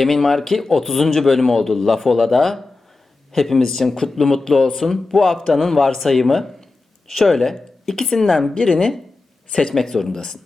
Cemil Marki 30. bölüm oldu Lafola'da. Hepimiz için kutlu mutlu olsun. Bu haftanın varsayımı şöyle. ikisinden birini seçmek zorundasın.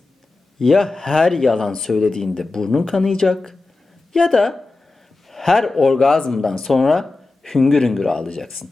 Ya her yalan söylediğinde burnun kanayacak ya da her orgazmdan sonra hüngür hüngür ağlayacaksın.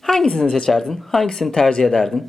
Hangisini seçerdin? Hangisini tercih ederdin?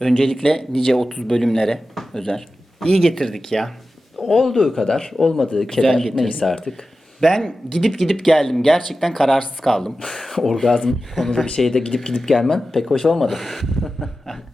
Öncelikle nice 30 bölümlere özer. İyi getirdik ya. Olduğu kadar, olmadığı keder getirdin. neyse artık. Ben gidip gidip geldim. Gerçekten kararsız kaldım. Orgazm konulu bir şeyde gidip gidip gelmen pek hoş olmadı.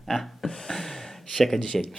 Şakacı şey.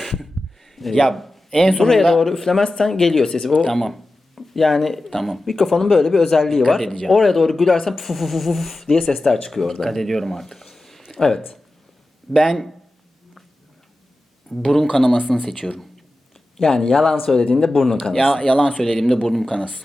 ya en sonunda... Buraya doğru üflemezsen geliyor sesi. O Tamam. yani Tamam. mikrofonun böyle bir özelliği Dikkat var. edeceğim. Oraya doğru gülersen puf puf puf puf diye sesler çıkıyor orada. Dikkat ediyorum artık. Evet. Ben burun kanamasını seçiyorum. Yani yalan söylediğinde burnun kanasın. Ya yalan söylediğimde burnum kanasın.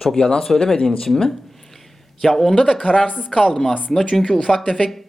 Çok yalan söylemediğin için mi? Ya onda da kararsız kaldım aslında. Çünkü ufak tefek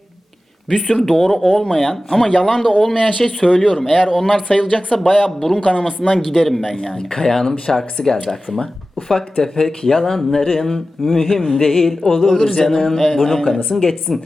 bir sürü doğru olmayan ama yalan da olmayan şey söylüyorum. Eğer onlar sayılacaksa baya burun kanamasından giderim ben yani. Kaya'nın bir şarkısı geldi aklıma. Ufak tefek yalanların mühim değil olur, Olur canım. canım. Evet, aynen. kanasın geçsin.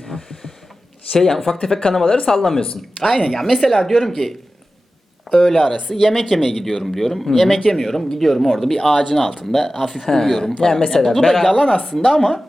Şey yani ufak tefek kanamaları sallamıyorsun. Aynen ya mesela diyorum ki öğle arası yemek yemeye gidiyorum diyorum. Yemek yemiyorum. Gidiyorum orada bir ağacın altında hafif He. uyuyorum falan. Yani mesela bu, bu da bera- yalan aslında ama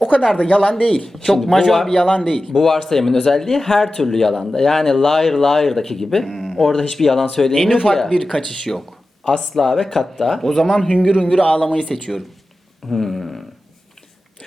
o kadar da yalan değil. Çok Şimdi majör var- bir yalan değil. Bu varsayımın özelliği her türlü yalanda. Yani liar liar'daki gibi. Orada hiçbir yalan En söylemiyor ufak ya. bir kaçış yok. Asla ve katta O zaman hüngür hüngür ağlamayı seçiyorum.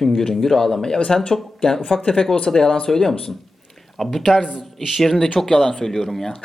hüngür hüngür ağlama. Ya sen çok yani ufak tefek olsa da yalan söylüyor musun? Abi bu tarz iş yerinde çok yalan söylüyorum ya.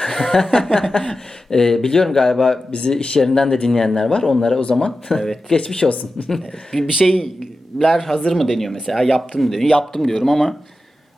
Ee, biliyorum galiba bizi iş yerinden de dinleyenler var. Onlara o zaman Evet. geçmiş olsun. bir, bir şeyler hazır mı deniyor mesela. Yaptım mı deniyor. Yaptım diyorum ama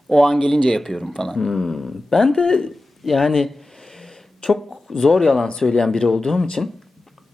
o an gelince yapıyorum falan. ben de yani çok zor yalan söyleyen biri olduğum için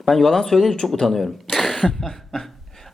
ben yalan söyleyince çok utanıyorum.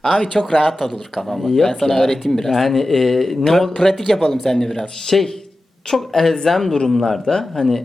Abi çok rahat alır kafam. bak. ben sana ya. öğreteyim biraz. Yani e, ne Pra- pratik yapalım seninle biraz. şey çok elzem durumlarda hani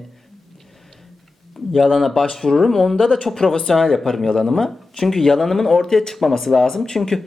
yalana başvururum. Onda da çok profesyonel yaparım yalanımı. Çünkü yalanımın ortaya çıkmaması lazım. Çünkü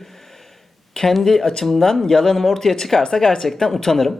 kendi açımdan yalanım ortaya çıkarsa gerçekten utanırım.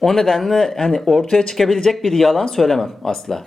O nedenle hani ortaya çıkabilecek bir yalan söylemem asla.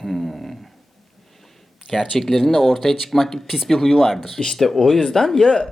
Gerçeklerin de ortaya çıkmak gibi pis bir huyu vardır. İşte o yüzden ya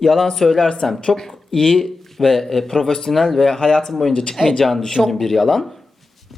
yalan söylersem çok iyi ve e, profesyonel ve hayatım boyunca çıkmayacağını Evet, düşündüğüm çok- bir yalan.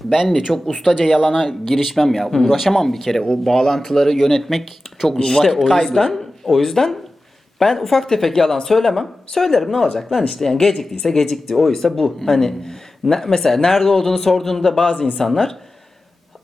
Ben de çok ustaca yalana girişmem ya. Uğraşamam bir kere. O bağlantıları yönetmek çok İşte vakit o kaybı. yüzden o yüzden ben ufak tefek yalan söylemem. Söylerim ne olacak lan işte yani geciktiyse gecikti. Oysa bu. Hani ne- mesela nerede olduğunu sorduğunda bazı insanlar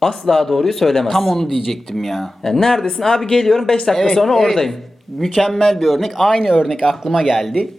asla doğruyu söylemez. Tam onu diyecektim ya. Yani neredesin? Abi geliyorum 5 dakika Evet, sonra evet. oradayım. Mükemmel bir örnek. Aynı örnek aklıma geldi.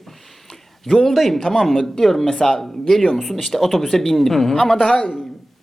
Yoldayım tamam mı? Diyorum mesela geliyor musun? İşte otobüse bindim. Ama daha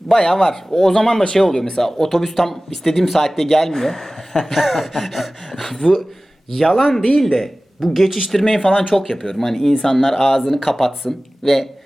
bayağı var. O zaman da şey oluyor mesela otobüs tam istediğim saatte gelmiyor. bu yalan değil de bu geçiştirmeyi falan çok yapıyorum. Hani insanlar ağzını kapatsın ve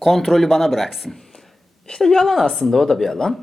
kontrolü bana bıraksın. İşte yalan aslında o da bir yalan.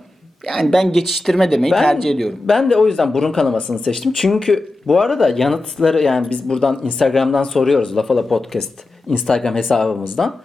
Yani ben geçiştirme demeyi tercih ediyorum. Ben de o yüzden burun kanamasını seçtim. Çünkü bu arada yanıtları yani biz buradan Instagram'dan soruyoruz. Lafala Podcast Instagram hesabımızdan.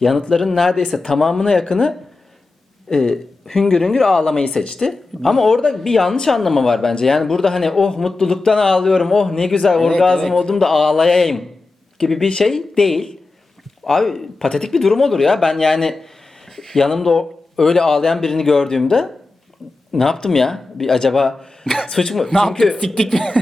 Yanıtların neredeyse tamamına yakını e, hüngür hüngür ağlamayı seçti. Ama orada bir yanlış anlama var bence. Yani burada hani oh mutluluktan ağlıyorum. Oh ne güzel Evet, orgazm evet. oldum da ağlayayım gibi bir şey değil. Abi patetik bir durum olur ya. Ben yani yanımda o, öyle ağlayan birini gördüğümde ne yaptım ya? Bir acaba suç mu? Ne Çünkü yaptık? Siktik mi?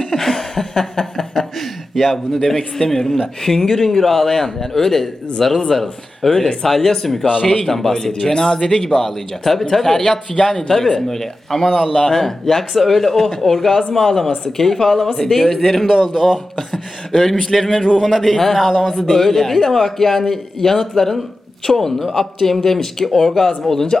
ya bunu demek istemiyorum da. hüngür hüngür ağlayan yani öyle zarıl zarıl öyle Evet. salya sümük ağlamaktan Şey gibi böyle bahsediyoruz. cenazede gibi ağlayacaksın. Tabii, tabii. Feryat figan edeceksin Tabii. böyle. Aman Allah'ım. Yaksa öyle oh orgazm ağlaması, keyif ağlaması değil. Gözlerim doldu oh. Ölmüşlerimin ruhuna değsin He, ağlaması değil Öyle yani. değil ama bak yani yanıtların çoğunluğu Abceyim demiş ki orgazm olunca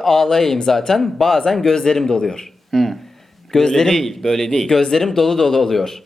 ağlayayım zaten. Bazen gözlerim doluyor. Hı. Gözlerim Böyle değil, böyle değil. Gözlerim dolu dolu oluyor.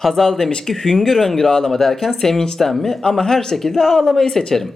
Hazal demiş ki hüngür hüngür ağlama derken sevinçten mi? Ama her şekilde ağlamayı seçerim.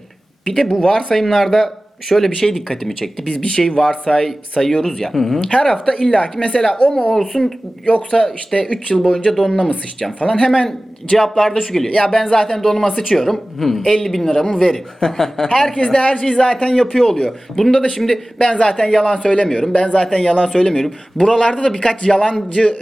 Bir de bu varsayımlarda şöyle bir şey dikkatimi çekti. Biz bir şey varsay sayıyoruz ya. Her hafta illaki mesela o mu olsun yoksa işte 3 yıl boyunca donuna mı sıçacağım falan. Hemen cevaplarda şu geliyor. Ya ben zaten donuma sıçıyorum. 50 bin liramı verin. Herkes de her şeyi zaten yapıyor oluyor. Bunda da şimdi ben zaten yalan söylemiyorum. Ben zaten yalan söylemiyorum. Buralarda da birkaç yalancı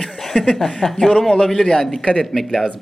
yorum olabilir yani. Dikkat etmek lazım.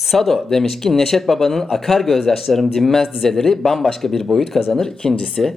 Sado demiş ki Neşet Baba'nın akar gözyaşlarım dinmez dizeleri bambaşka bir boyut kazanır. İkincisi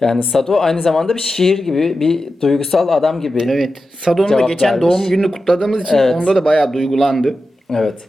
yani Sado aynı zamanda bir şiir gibi bir duygusal adam gibi. Evet. Sado'nun da geçen vermiş. doğum gününü kutladığımız için Evet. onda da bayağı duygulandı. Evet.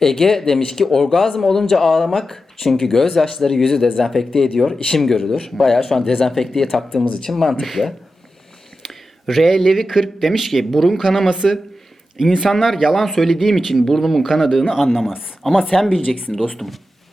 Ege demiş ki orgazm olunca ağlamak çünkü gözyaşları yüzü dezenfekte ediyor. işim görülür. Bayağı şu an dezenfekteye taktığımız için mantıklı. R. Levi 40 demiş ki burun kanaması insanlar yalan söylediğim için burnumun kanadığını anlamaz. Ama sen bileceksin dostum.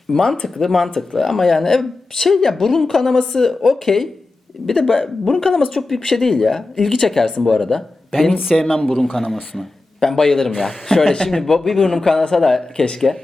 mantıklı mantıklı ama yani e, şey ya burun kanaması okey. Bir de burun kanaması çok büyük bir şey değil ya. İlgi çekersin bu arada. Ben Benim- hiç sevmem burun kanamasını. ben bayılırım ya. Şöyle şimdi bir burnum kanasa da keşke.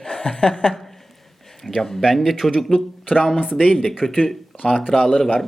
Ya bende çocukluk travması değil de kötü hatıraları var.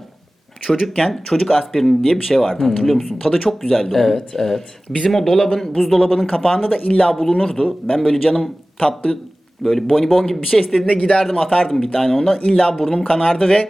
Çocukken çocuk aspirini diye bir şey vardı hatırlıyor musun? Tadı çok güzeldi onun. evet evet. Bizim o dolabın buzdolabının kapağında da illa bulunurdu. Ben böyle canım tatlı böyle bonibon gibi bir şey istediğinde giderdim atardım bir tane ondan. İlla burnum kanardı ve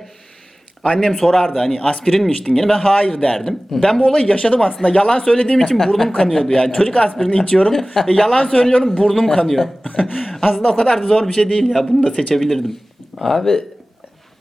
annem sorardı hani aspirin mi içtin gene? Ben hayır derdim. Ben bu olayı yaşadım aslında. Yalan söylediğim için burnum kanıyordu yani. Çocuk aspirini içiyorum ve yalan söylüyorum burnum kanıyor. aslında o kadar da zor bir şey değil ya. Bunu da seçebilirdim. Abi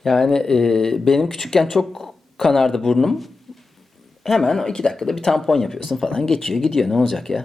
yani e, benim küçükken çok kanardı burnum. Hemen o iki dakikada bir tampon yapıyorsun falan geçiyor gidiyor ne olacak ya.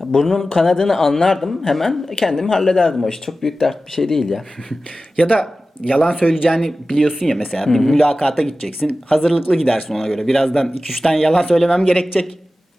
Burnum kanadığını anlardım hemen kendim hallederdim o işi. Çok büyük dert bir şey değil ya. Ya da yalan söyleyeceğini biliyorsun ya mesela bir mülakata gideceksin. Hazırlıklı gidersin ona göre. Birazdan 2-3 tane yalan söylemem gerekecek.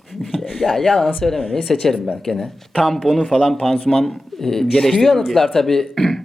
ya yalan söylememeyi seçerim ben gene. Tamponu falan pansuman Ee, Şu gerektiği- yanıtlar tabii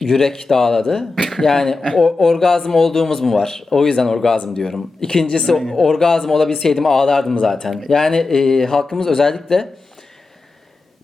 yürek dağladı. Yani o, orgazm olduğumuz mu var? O yüzden orgazm diyorum. İkincisi orgazm olabilseydim ağlardım zaten. Yani e, halkımız özellikle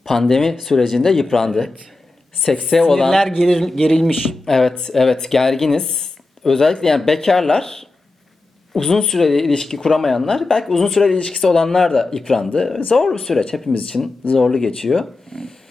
pandemi sürecinde yıprandı. Sekse olan Sinirler geril- gerilmiş. Evet, evet gerginiz. Özellikle yani bekarlar uzun süreli ilişki kuramayanlar belki uzun süreli ilişkisi olanlar da yıprandı. Zor bir süreç hepimiz için zorlu geçiyor.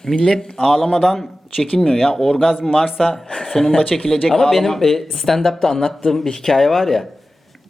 Millet ağlamadan çekinmiyor ya. Orgazm varsa sonunda çekilecek Ama ağlama. benim e, stand-up'ta anlattığım bir hikaye var ya.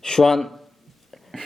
Şu an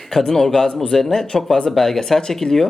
kadın orgazmı üzerine çok fazla belgesel çekiliyor.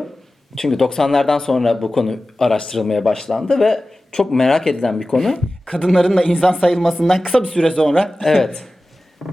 Çünkü 90'lardan sonra bu konu araştırılmaya başlandı ve çok merak edilen bir konu. Kadınların da insan sayılmasından kısa bir süre sonra Evet.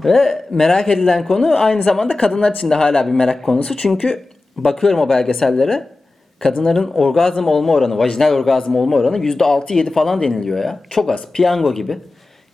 Ve merak edilen konu aynı zamanda kadınlar için de hala bir merak konusu. Çünkü bakıyorum o belgesellere kadınların orgazm olma oranı, vajinal orgazm olma oranı %6-7 falan deniliyor ya. Çok az. Piyango gibi.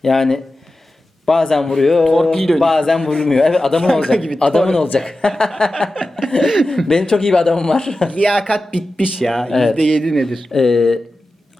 Yani bazen vuruyor, Torpil bazen vurmuyor. Evet adamın Piyango olacak. gibi, adamın olacak. Benim çok iyi bir adamım var. liyakat bitmiş ya. Evet. %7 nedir? Ee,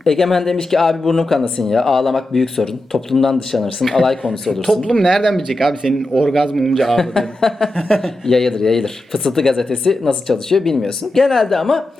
Egemen demiş ki abi burnum kanasın ya. Ağlamak büyük sorun. Toplumdan dışlanırsın. Alay konusu olursun. Toplum nereden bilecek abi senin orgazm olunca ağladığını? Yayılır yayılır. Fısıltı gazetesi nasıl çalışıyor bilmiyorsun. Genelde ama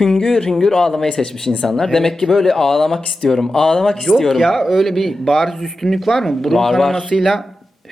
hüngür hüngür ağlamayı seçmiş insanlar. Demek ki böyle ağlamak istiyorum. Ağlamak Yok istiyorum. ya öyle bir bariz üstünlük var mı? Burun Var, var. kanamasıyla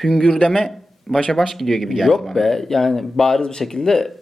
hüngürdeme başa baş gidiyor gibi geldi Yok bana. be yani bariz bir şekilde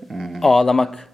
ağlamak.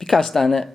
Birkaç tane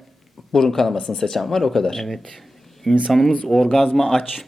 burun kanamasını seçen var o kadar. Evet. İnsanımız orgazma aç.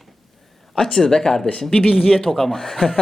Açız be kardeşim. Bir bilgiye tok ama.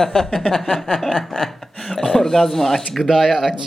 orgazma aç, gıdaya aç.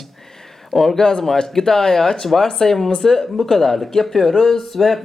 Orgazmı aç, gıdaya aç. Varsayımımızı bu kadarlık yapıyoruz ve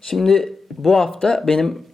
şimdi bu hafta benim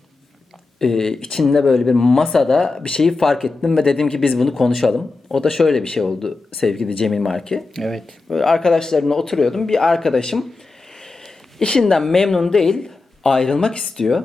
e, içinde böyle bir masada bir şeyi fark ettim ve dedim ki biz bunu konuşalım. O da şöyle bir şey oldu sevgili Cemil Marki. Evet. Böyle arkadaşlarımla oturuyordum. Bir arkadaşım işinden memnun değil, ayrılmak istiyor.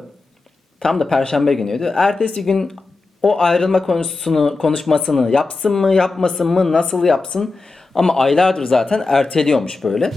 Tam da perşembe günüydü. Ertesi gün o ayrılma konusunu konuşmasını yapsın mı, yapmasın mı, nasıl yapsın? Ama aylardır zaten erteliyormuş böyle.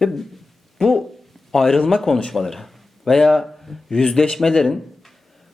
Ve bu ayrılma konuşmaları veya yüzleşmelerin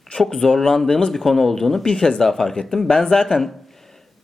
çok zorlandığımız bir konu olduğunu bir kez daha fark ettim. Ben zaten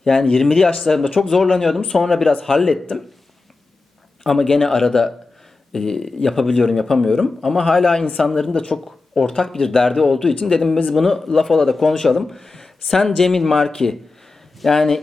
yani 20'li yaşlarımda çok zorlanıyordum. Sonra biraz hallettim. Ama gene arada e, yapabiliyorum yapamıyorum. Ama hala insanların da çok ortak bir derdi olduğu için dedim biz bunu laf ola da konuşalım. Sen Cemil Marki. Yani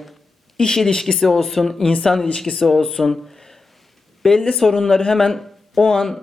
iş ilişkisi olsun, insan ilişkisi olsun. Belli sorunları hemen o an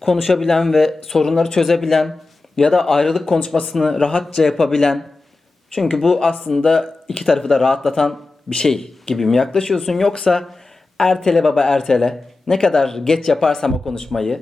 konuşabilen ve sorunları çözebilen ya da ayrılık konuşmasını rahatça yapabilen. Çünkü bu aslında iki tarafı da rahatlatan bir şey gibi mi yaklaşıyorsun yoksa ertele baba ertele. Ne kadar geç yaparsam o konuşmayı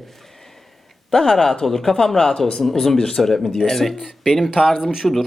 daha rahat olur. Kafam rahat olsun uzun bir süre mi diyorsun? Evet. Benim tarzım şudur.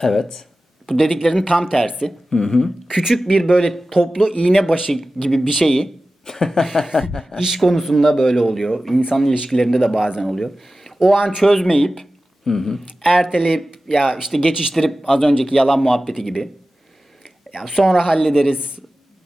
Evet. Bu dediklerinin tam tersi. Küçük bir böyle toplu iğne başı gibi bir şeyi iş konusunda böyle oluyor. İnsan ilişkilerinde de bazen oluyor. O an çözmeyip erteleyip ya işte geçiştirip az önceki yalan muhabbeti gibi. Ya sonra hallederiz.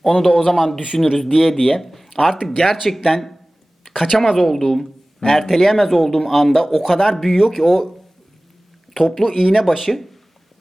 Onu da o zaman düşünürüz diye diye. Artık gerçekten kaçamaz olduğum, erteleyemez olduğum anda o kadar büyüyor ki o toplu iğne başı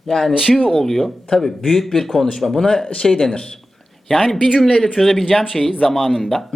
Yani çığ oluyor. tabii büyük bir konuşma. Buna şey denir. Yani bir cümleyle çözebileceğim şeyi zamanında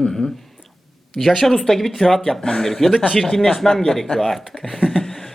Yaşar Usta gibi tirat yapmam gerekiyor. Ya da çirkinleşmem gerekiyor artık.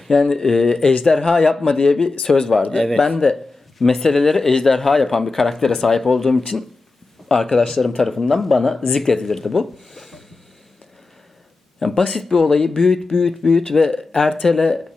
Yani e, ejderha yapma diye bir söz vardı. Evet. Ben de meseleleri ejderha yapan bir karaktere sahip olduğum için arkadaşlarım tarafından bana zikredilirdi bu. Yani basit bir olayı büyüt büyüt büyüt ve ertele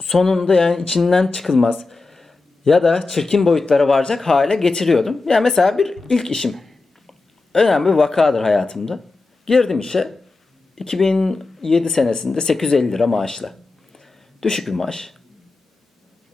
sonunda yani içinden çıkılmaz ya da çirkin boyutlara varacak hale getiriyordum. Yani mesela bir ilk işim önemli bir vakadır hayatımda. Girdim işe 2007 senesinde 850 lira maaşla. Düşük bir maaş.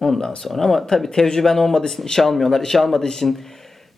Ondan sonra ama tabii tecrüben olmadığı için iş almıyorlar. İş almadığı için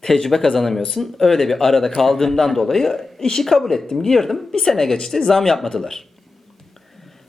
tecrübe kazanamıyorsun. Öyle bir arada kaldığımdan dolayı işi kabul ettim. Girdim. Bir sene geçti. Zam yapmadılar.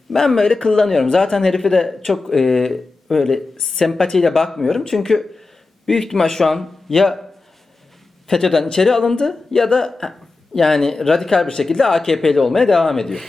Ben böyle kullanıyorum. Zaten herifi de çok e, öyle sempatiyle bakmıyorum. Çünkü büyük ihtimal şu an ya FETÖ'den içeri alındı ya da yani radikal bir şekilde AKP'li olmaya devam ediyor.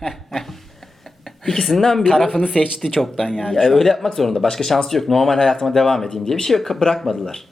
İkisinden biri. Tarafını seçti çoktan yani. Ya öyle yapmak zorunda. Başka şansı yok. Normal hayatıma devam edeyim diye bir şey yok. Bırakmadılar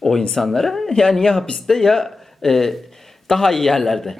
o insanlara. Yani ya hapiste ya e, daha iyi yerlerde.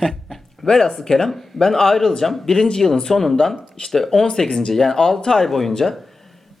Velhasıl Kerem ben ayrılacağım. Birinci yılın sonundan işte 18. yani 6 ay boyunca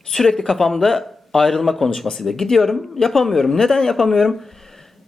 sürekli kafamda ayrılma konuşmasıyla gidiyorum. Yapamıyorum. Neden yapamıyorum?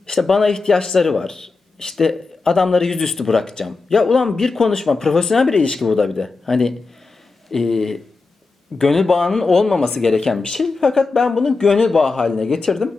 İşte bana ihtiyaçları var. İşte adamları yüzüstü bırakacağım. Ya ulan bir konuşma profesyonel bir ilişki bu da bir de. Hani e, gönül bağının olmaması gereken bir şey. Fakat ben bunu gönül bağı haline getirdim.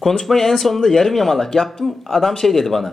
Konuşmayı en sonunda yarım yamalak yaptım. Adam şey dedi bana.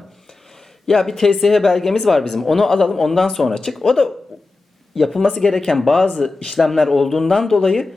Ya bir TSH belgemiz var bizim. Onu alalım ondan sonra çık. O da yapılması gereken bazı işlemler olduğundan dolayı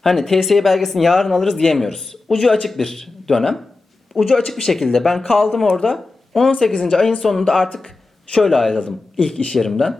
hani TSH belgesini yarın alırız diyemiyoruz. Ucu açık bir dönem. Ucu açık bir şekilde ben kaldım orada. 18. ayın sonunda artık şöyle ayrıldım ilk iş yerimden.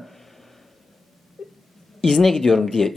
İzne gidiyorum diye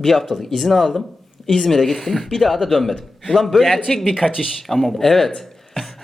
bir haftalık izin aldım. İzmir'e gittim. Bir daha da dönmedim. Ulan böyle Gerçek bir kaçış ama bu. Evet.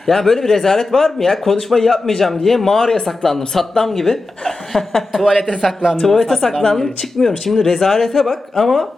Ya böyle bir rezalet var mı ya? Konuşmayı yapmayacağım diye mağaraya saklandım. Satlam gibi. Tuvalete saklandım. Tuvalete saklandım saklandım. Çıkmıyorum. Şimdi rezalete bak ama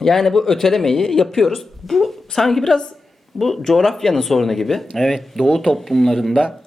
yani bu ötelemeyi yapıyoruz. Bu sanki biraz bu coğrafyanın sorunu gibi. Evet. Doğu toplumlarında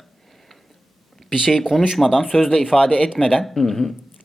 bir şey konuşmadan, sözle ifade etmeden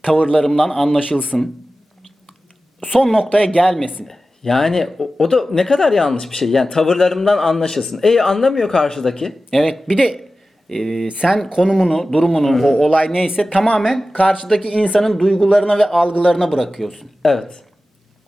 tavırlarımdan anlaşılsın. Son noktaya gelmesin. Yani o, o da ne kadar yanlış bir şey. Yani tavırlarımdan anlaşılsın. E anlamıyor karşıdaki. Evet. Bir de e, sen konumunu, durumunu, o olay neyse tamamen karşıdaki insanın duygularına ve algılarına bırakıyorsun. Evet.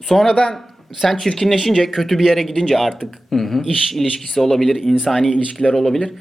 Sonradan sen çirkinleşince, kötü bir yere gidince artık iş ilişkisi olabilir, insani ilişkiler olabilir.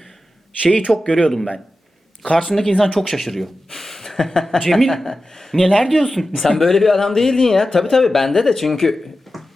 Şeyi çok görüyordum ben. Karşındaki insan çok şaşırıyor. Cemil neler diyorsun? Sen böyle bir adam değildin ya. Tabii tabii bende de çünkü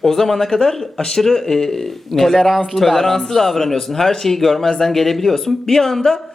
o zamana kadar aşırı e, Toleranslı toleranslı davranıyorsun. Her şeyi görmezden gelebiliyorsun. Bir anda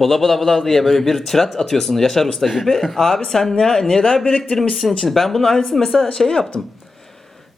bala bala bala diye böyle bir tirat atıyorsun Yaşar Usta gibi. Abi sen ne neler biriktirmişsin içinde. Ben bunun aynısını mesela şey yaptım.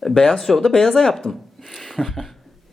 Beyaz Show'da beyaza yaptım.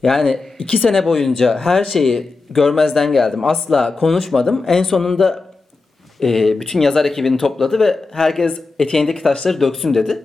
Yani iki sene boyunca her şeyi görmezden geldim. Asla konuşmadım. En sonunda e, bütün yazar ekibini topladı ve herkes eteğindeki taşları döksün dedi.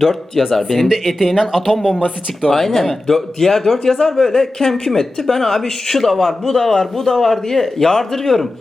Dört yazar benim. Senin de eteğinden atom bombası çıktı orada Aynen. Dö- diğer dört yazar böyle kem küm etti. Ben abi şu da var, bu da var, bu da var diye yardırıyorum.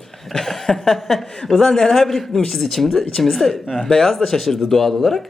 o zaman neler biriktirmişiz içimde, içimizde. Beyaz da şaşırdı doğal olarak.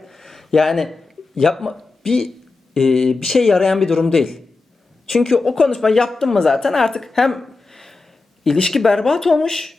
Yani yapma bir e, bir şey yarayan bir durum değil. Çünkü o konuşma yaptın mı zaten artık hem ilişki berbat olmuş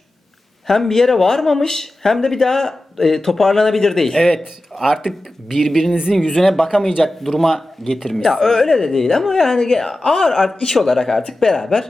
hem bir yere varmamış hem de bir daha e, toparlanabilir değil. Evet artık birbirinizin yüzüne bakamayacak duruma getirmiş. Ya öyle de değil ama yani ağır ağır iş olarak artık beraber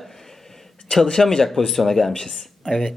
çalışamayacak pozisyona gelmişiz. Evet.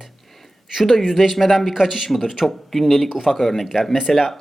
Şu da yüzleşmeden bir kaçış mıdır? Çok gündelik ufak örnekler. Mesela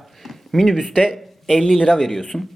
minibüste 50 lira veriyorsun.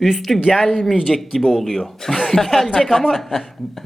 Üstü gelmeyecek gibi oluyor. Gelecek ama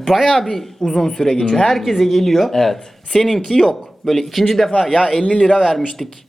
baya bir uzun süre geçiyor. Herkese geliyor. Evet. Seninki yok. Böyle ikinci defa ya 50 lira vermiştik.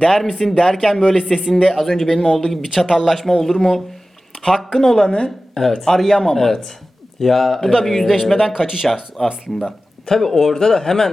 Der misin derken böyle sesinde az önce benim olduğu gibi bir çatallaşma olur mu? Hakkın olanı Evet. arayamama. Evet. Ya Bu da bir e, yüzleşmeden kaçış as- aslında. Tabii orada da hemen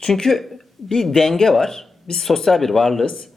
çünkü bir denge var. Biz sosyal bir varlığız.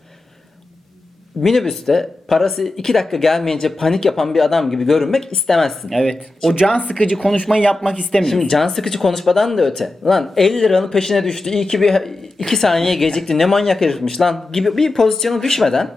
Minibüste parası iki dakika gelmeyince panik yapan bir adam gibi görünmek istemezsin. Evet. O can sıkıcı konuşmayı yapmak istemiyorsun. Şimdi can sıkıcı konuşmadan da öte. Lan 50 liranın peşine düştü. İyi ki bir 2 saniye gecikti. Ne manyak herifmiş lan gibi bir pozisyona düşmeden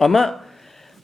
ama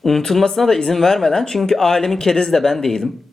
unutulmasına da izin vermeden çünkü alemin kerizi de ben değilim.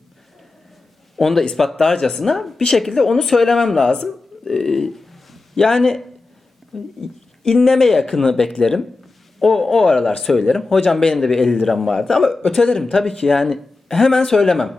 Onu da ispatlarcasına bir şekilde onu söylemem lazım. Ee, yani inleme yakını beklerim. O, o aralar söylerim. Hocam benim de bir 50 liram vardı ama ötelerim tabii ki yani hemen söylemem.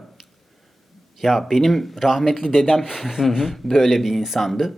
Ya benim rahmetli dedem böyle bir insandı.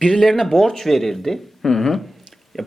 Birilerine borç verirdi. Ya,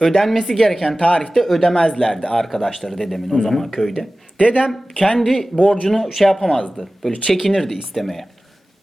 ödenmesi gereken tarihte ödemezlerdi arkadaşları dedemin o zaman köyde. Dedem kendi borcunu şey yapamazdı. Böyle çekinirdi istemeye.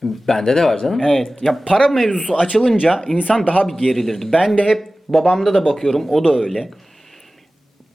Bende de var canım. Evet. Ya para mevzusu açılınca insan daha bir gerilirdi. Ben de hep babamda da bakıyorum o da öyle.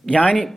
Yani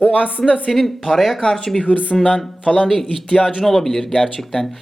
o aslında senin paraya karşı bir hırsından falan değil ihtiyacın olabilir gerçekten.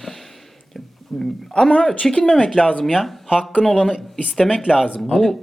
Ama çekinmemek lazım ya. Hakkın olanı istemek lazım. Bu Abi,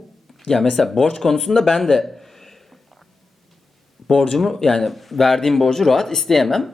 ya mesela borç konusunda ben de borcumu yani verdiğim borcu rahat isteyemem.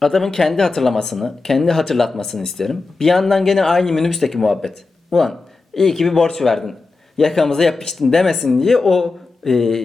Adamın kendi hatırlamasını, kendi hatırlatmasını isterim. Bir yandan gene aynı minibüsteki muhabbet. Ulan iyi ki bir borç verdin. Yakamıza yapıştın demesin diye o e,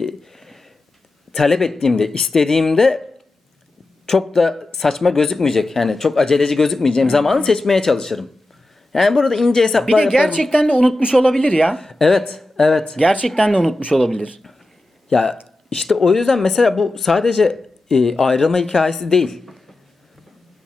talep ettiğimde, istediğimde çok da saçma gözükmeyecek. Yani çok aceleci gözükmeyeceğim zamanı seçmeye çalışırım. Yani burada ince hesaplar bir de yaparım. gerçekten de unutmuş olabilir ya. Evet, evet. Gerçekten de unutmuş olabilir. Ya işte o yüzden mesela bu sadece e, ayrılma hikayesi değil.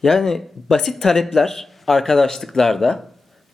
Yani basit talepler arkadaşlıklarda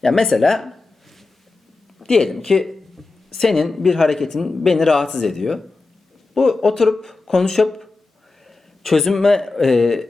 ya mesela diyelim ki senin bir hareketin beni rahatsız ediyor. Bu oturup konuşup çözüme e,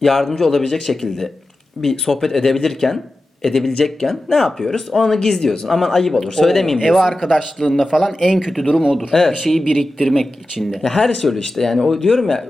yardımcı olabilecek şekilde bir sohbet edebilirken edebilecekken ne yapıyoruz? Onu gizliyorsun. Aman ayıp olur. Söylemeyeyim Ev arkadaşlığında falan en kötü durum odur. Evet. Bir şeyi biriktirmek içinde. Ya her öyle işte yani o diyorum ya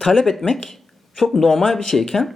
talep etmek çok normal bir şeyken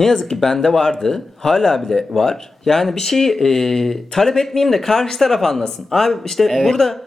ne yazık ki bende vardı. Hala bile var. Yani bir şeyi e, talep etmeyeyim de karşı taraf anlasın. Abi işte Evet. burada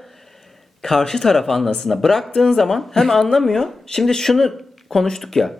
karşı taraf anlasına bıraktığın zaman hem anlamıyor. Şimdi şunu konuştuk ya.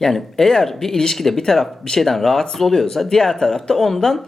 Yani eğer bir ilişkide bir taraf bir şeyden rahatsız oluyorsa diğer taraf da ondan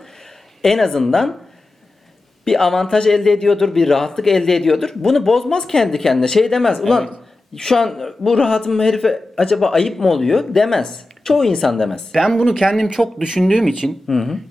en azından bir avantaj elde ediyordur, bir rahatlık elde ediyordur. Bunu bozmaz kendi kendine. Şey demez. Ulan şu an bu rahatım herife acaba ayıp mı oluyor demez. Çoğu insan demez. Ben bunu kendim çok düşündüğüm için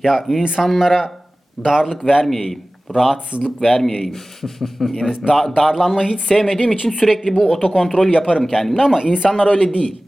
ya insanlara darlık vermeyeyim. Rahatsızlık vermeyeyim. yani da- darlanmayı hiç sevmediğim için sürekli bu otokontrol yaparım kendimde ama insanlar öyle değil.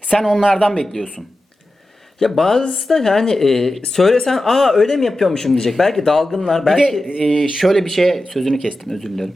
Sen onlardan bekliyorsun. Ya bazısı da yani e, söylesen aa öyle mi yapıyormuşum diyecek. Belki dalgınlar Bir belki de e, şöyle bir şeye sözünü kestim özür dilerim.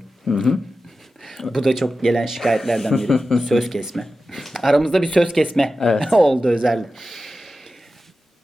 Bu da çok gelen şikayetlerden biri. söz kesme. Aramızda bir söz kesme Evet. oldu özellikle.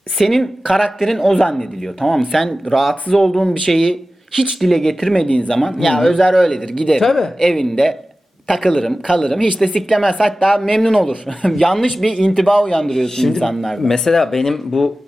Senin karakterin o zannediliyor tamam mı? Sen rahatsız olduğun bir şeyi hiç dile getirmediğin zaman ya Özer öyledir giderim Tabii. evinde takılırım kalırım hiç de siklemez hatta memnun olur. Yanlış bir intiba uyandırıyorsun Şimdi insanlarda. mesela benim bu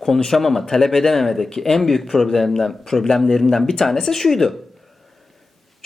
konuşamama, talep edememedeki en büyük problemden problemlerimden bir tanesi şuydu.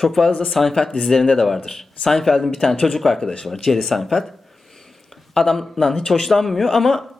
Çok fazla Seinfeld dizilerinde de vardır. Seinfeld'in bir tane çocuk arkadaşı var. Jerry Seinfeld. Adamdan hiç hoşlanmıyor ama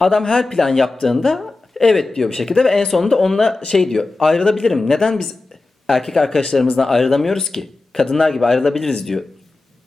adam her plan yaptığında evet diyor bir şekilde ve en sonunda onunla şey diyor. Ayrılabilirim. Neden biz erkek arkadaşlarımızdan ayrılamıyoruz ki? Kadınlar gibi ayrılabiliriz diyor.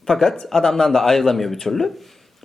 Fakat adamdan da ayrılamıyor bir türlü.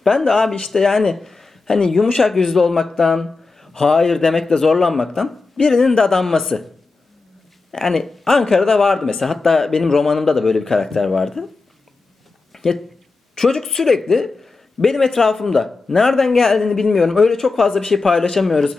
Ben de abi işte yani hani yumuşak yüzlü olmaktan, hayır demekte zorlanmaktan birinin dadanması. Yani Ankara'da vardı mesela. Hatta benim romanımda da böyle bir karakter vardı. Ya çocuk sürekli benim etrafımda. Nereden geldiğini bilmiyorum. Öyle çok fazla bir şey paylaşamıyoruz.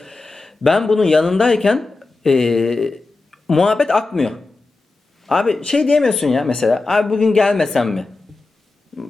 Ben bunun yanındayken eee, muhabbet akmıyor. Abi şey diyemiyorsun ya mesela. Abi bugün gelmesem mi?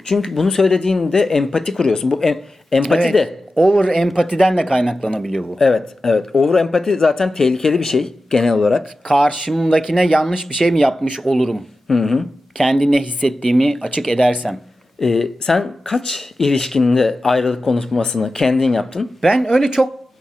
Çünkü bunu söylediğinde empati kuruyorsun. Bu em- empati Evet, de over empatiden de kaynaklanabiliyor bu. evet evet. Over empati zaten tehlikeli bir şey genel olarak. Karşımdakine yanlış bir şey mi yapmış olurum? Hı hı. Kendi ne hissettiğimi açık edersem. Ee, sen kaç ilişkinde ayrılık konuşmasını kendin yaptın? Ben öyle çok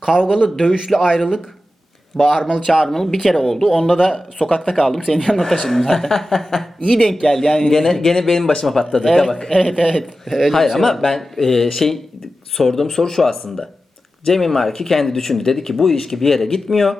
kavgalı, dövüşlü ayrılık, bağırmalı, çağırmalı bir kere oldu. Onda da sokakta kaldım. Senin yanına taşındım zaten. İyi denk geldi yani. Gene gene benim başıma patladı. evet, bak. evet, evet. Öyle Hayır şey ama oldu. ben e, şey sorduğum soru şu aslında. Cemil Marki kendi düşündü. Dedi ki bu ilişki bir yere gitmiyor.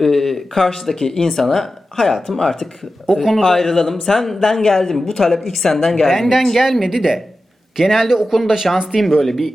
E, karşıdaki insana hayatım artık O e, konuda- ayrılalım. Senden geldi mi? Bu talep ilk senden geldi Benden hiç? gelmedi de genelde o konuda şanslıyım böyle bir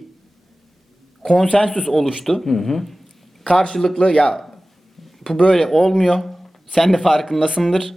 konsensüs oluştu. Karşılıklı ya bu böyle olmuyor. Sen de farkındasındır.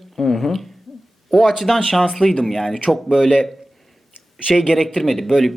O açıdan şanslıydım yani. Çok böyle şey gerektirmedi. Böyle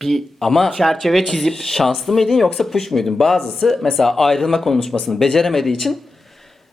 bir Ama- çerçeve çizip Şanslı mıydın yoksa push muydun? Bazısı mesela ayrılma konuşmasını beceremediği için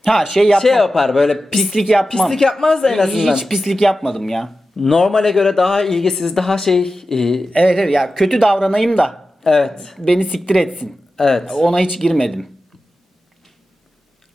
ha şey yapma. şey yapar böyle pis- pislik yapmam. Pislik yapmaz da en azından. Hiç pislik yapmadım ya. Normale göre daha ilgisiz, daha şey e, Evet evet ya kötü davranayım da evet. beni siktir etsin. Evet. Ona hiç girmedim.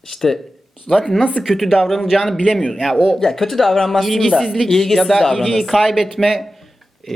İşte Zaten nasıl kötü davranılacağını bilemiyorsun. Yani o ya kötü davranmazsın da ilgisizlik ilgisiz ya da davranırsın. ilgiyi kaybetme e,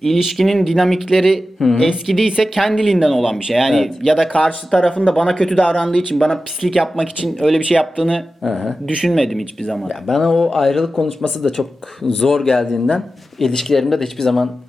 ilişkinin dinamikleri eskidiyse kendiliğinden olan bir şey. Yani Evet. ya da karşı tarafında bana kötü davrandığı için bana pislik yapmak için öyle bir şey yaptığını Hı hı. düşünmedim hiçbir zaman. Ya bana o ayrılık konuşması da çok zor geldiğinden ilişkilerimde de hiçbir zaman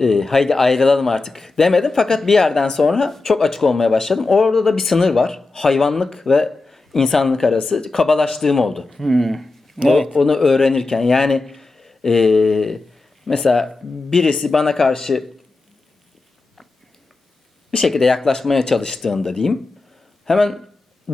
e, haydi ayrılalım artık demedim. Fakat bir yerden sonra çok açık olmaya başladım. Orada da bir sınır var. Hayvanlık ve insanlık arası kabalaştığım oldu. O- Evet. onu öğrenirken yani e, mesela birisi bana karşı bir şekilde yaklaşmaya çalıştığında diyeyim hemen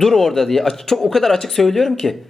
dur orada diye çok o kadar açık söylüyorum ki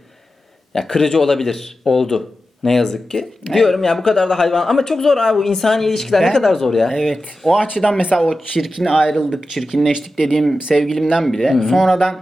ya kırıcı olabilir oldu ne yazık ki diyorum ya bu kadar da hayvan ama çok zor abi bu insani ilişkiler ne Ben- kadar zor ya Evet. O açıdan mesela o çirkin ayrıldık, çirkinleştik dediğim sevgilimden bile sonradan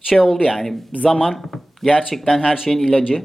şey oldu yani zaman gerçekten her şeyin ilacı.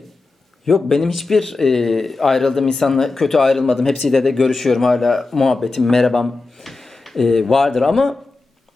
Yok benim hiçbir e, ayrıldığım insanla kötü ayrılmadım. Hepsiyle de görüşüyorum hala muhabbetim, merhabam e, vardır ama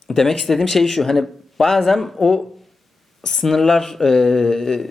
demek istediğim şey şu. Hani bazen o sınırlar e,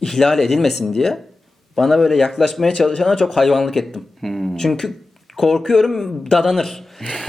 ihlal edilmesin diye bana böyle yaklaşmaya çalışana çok hayvanlık ettim. Çünkü korkuyorum dadanır.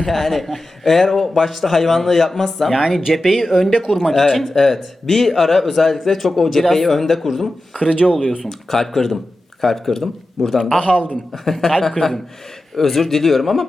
yani eğer o başta hayvanlığı yapmazsam Yani cepheyi önde kurmak evet için evet bir ara özellikle çok o cepheyi önde kurdum. kırıcı oluyorsun. Kalp kırdım. Kalp kırdım. Buradan da Ah aldın. Kalp kırdın. özür diliyorum ama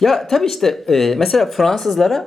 ya tabii işte e, mesela Fransızlara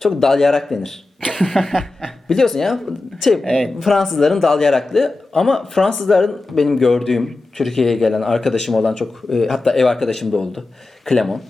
çok dal yarak denir. Biliyorsun ya şey, Evet. Fransızların dal yaraklı ama Fransızların benim gördüğüm Türkiye'ye gelen arkadaşım olan çok e, hatta ev arkadaşım da oldu. Clemon.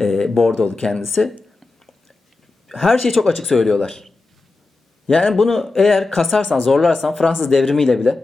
E, Bordeaux'lu kendisi. Her şeyi çok açık söylüyorlar. Yani bunu eğer kasarsan, zorlarsan Fransız devrimiyle bile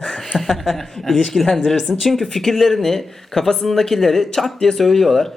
ilişkilendirirsin. Çünkü fikirlerini, kafasındakileri çat diye söylüyorlar.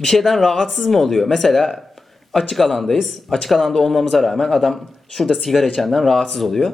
Bir şeyden rahatsız mı oluyor? Mesela açık alandayız. Açık alanda olmamıza rağmen adam şurada sigara içenden rahatsız oluyor.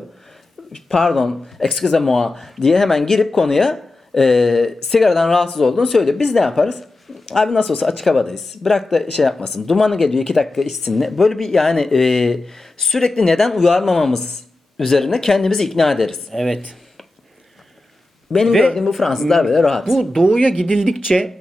Pardon, excuse moi diye hemen girip konuya e, sigaradan rahatsız olduğunu söylüyor. Biz ne yaparız? Abi nasıl olsa açık havadayız. Bırak da şey yapmasın. Dumanı geliyor iki dakika içsin. Böyle bir yani e, sürekli neden uyarmamamız üzerine kendimizi ikna ederiz. Evet. Benim Ve gördüğüm bu Fransızlar böyle rahat. Bu doğuya gidildikçe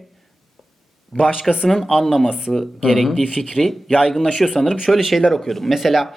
başkasının anlaması gerektiği fikri yaygınlaşıyor sanırım. Şöyle şeyler okuyordum. Mesela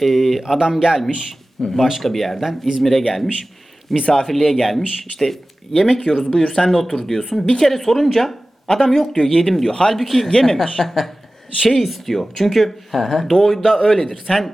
e, adam gelmiş başka bir yerden İzmir'e gelmiş. Misafirliğe gelmiş. İşte yemek yiyoruz buyur sen de otur diyorsun. Bir kere sorunca adam yok diyor yedim diyor. Halbuki yememiş. şey istiyor. Çünkü Hı hı. doğuda öyledir. Sen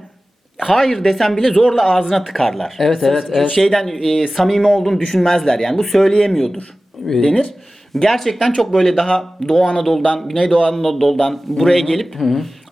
hayır desen bile zorla ağzına tıkarlar. Evet, evet, evet. Şeyden e, samimi olduğunu düşünmezler yani. Bu söyleyemiyordur. Evet. Gerçekten çok böyle daha Doğu Anadolu'dan, Güneydoğu Anadolu'dan buraya gelip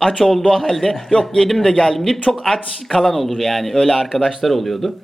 aç olduğu halde yok yedim de geldim deyip çok aç kalan olur yani. Öyle arkadaşlar oluyordu.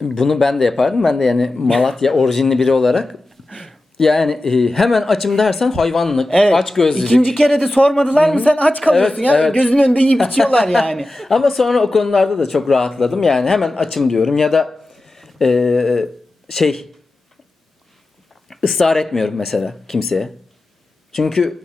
Bunu ben de yapardım. Ben de yani Malatya orijinli biri olarak yani e, hemen açım dersen hayvanlık, Evet. aç gözlülük. İkinci kere de sormadılar mı sen aç kalıyorsun Evet, ya. evet. Gözünün önünde yiyip içiyorlar yani. Ama sonra o konularda da çok rahatladım. Yani hemen açım diyorum ya da e, şey ısrar etmiyorum mesela kimseye. Çünkü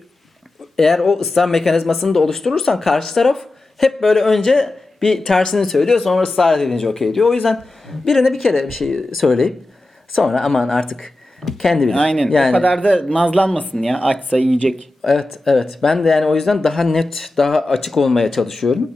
eğer o ısrar mekanizmasını da oluşturursan karşı taraf hep böyle önce bir tersini söylüyor sonra ısrar edince okey diyor. O yüzden birine bir kere bir şey söyleyip sonra aman artık kendi bilir. Aynen. Yani, O kadar da nazlanmasın ya. Açsa yiyecek. Evet evet. Ben de yani o yüzden daha net, daha açık olmaya çalışıyorum.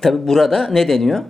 Tabi burada ne deniyor?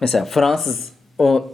Mesela Fransız o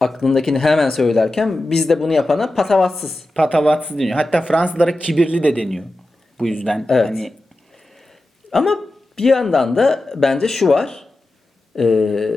aklındakini hemen söylerken bizde bunu yapana patavatsız. Patavatsız deniyor. Hatta Fransızlara kibirli de deniyor. Bu yüzden Evet. hani Ama bir yandan da bence şu var. Ee,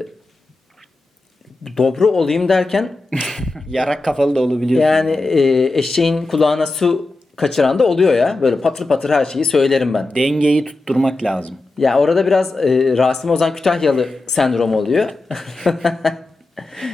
dobro olayım derken yarak kafalı da olabiliyor. yani e, eşeğin kulağına su kaçıran da oluyor ya. Böyle patır patır her şeyi söylerim ben. Dengeyi tutturmak lazım. Ya orada biraz e, Rasim Ozan Kütahyalı sendromu oluyor.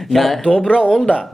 Ya dobra ol da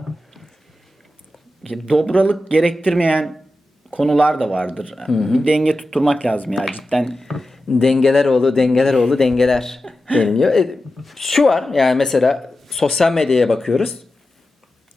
dobralık gerektirmeyen konular da vardır. Bir denge tutturmak lazım ya cidden. dengeler oğlu dengeler oğlu dengeler deniliyor. E, şu var yani mesela sosyal medyaya bakıyoruz.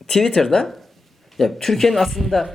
Twitter'da ya Türkiye'nin aslında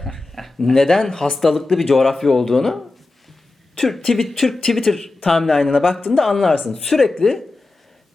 neden hastalıklı bir coğrafya olduğunu Türk, Twi- Türk Twitter timeline'ına baktığında anlarsın. Sürekli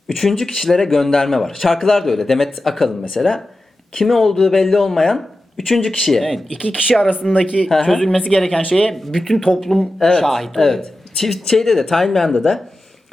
üçüncü kişilere gönderme var. Şarkılar da öyle. Demet Akalın mesela. Kimi olduğu belli olmayan üçüncü kişiye. Evet, iki kişi arasındaki çözülmesi gereken şeye bütün toplum Evet, şahit oluyor. Evet. Çift şeyde de timeline'da da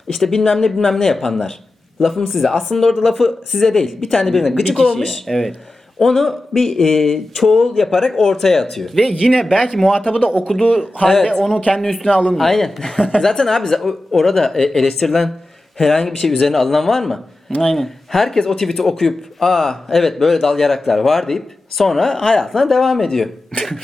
işte bilmem ne bilmem ne yapanlar. Lafım size. Aslında orada lafı size değil. Bir tane birine Bir gıcık kişiye, olmuş. Evet. Onu bir e, çoğul yaparak ortaya atıyor. Ve yine belki muhatabı da okuduğu halde Evet. onu kendi üstüne alınmıyor. Aynen. Zaten abi orada e, eleştirilen herhangi bir şey üzerine alınan var mı? Aynen. Herkes o tweet'i okuyup aa evet böyle dal yaraklar var deyip sonra hayatına devam ediyor.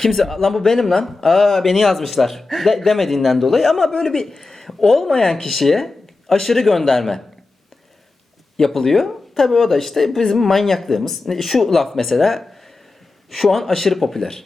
Kimse lan bu benim lan. Aa beni yazmışlar de- demediğinden dolayı ama böyle bir olmayan kişiye aşırı gönderme yapılıyor. Tabii o da işte bizim manyaklığımız. Şu laf mesela şu an aşırı popüler.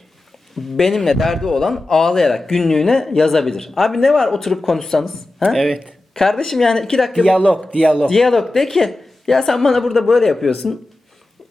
Benimle derdi olan ağlayarak günlüğüne yazabilir. Abi ne var oturup konuşsanız? Ha? Evet. Kardeşim yani iki dakika Diyalog, diyalog. Diyalog de ki ya sen bana burada böyle yapıyorsun.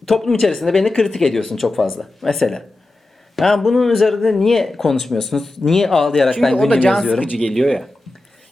Toplum içerisinde beni kritik ediyorsun çok fazla. Mesela. Ha, bunun üzerinde niye konuşmuyorsunuz? Niye ağlayarak Çünkü ben o da günlüğümü can yazıyorum? sıkıcı geliyor ya.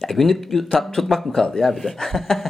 Ya günlük tut- tutmak mı kaldı ya bir de?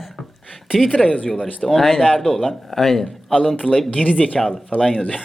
Twitter'a yazıyorlar işte. Onun Aynen. derdi olan Aynen. alıntılayıp geri zekalı falan yazıyor.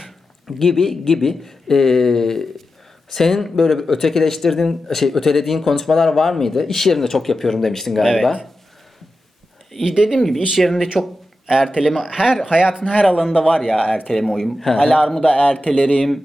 Gibi gibi. Ee, senin böyle bir ötekileştirdiğin şey ötelediğin konuşmalar var mıydı? İş yerinde çok yapıyorum demiştin galiba. Evet. Dediğim gibi iş yerinde çok erteleme her hayatın her alanında var ya erteleme oyun. Alarmı da ertelerim.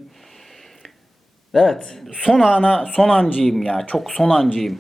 Evet. Son ana son ancıyım ya. Çok son ancıyım.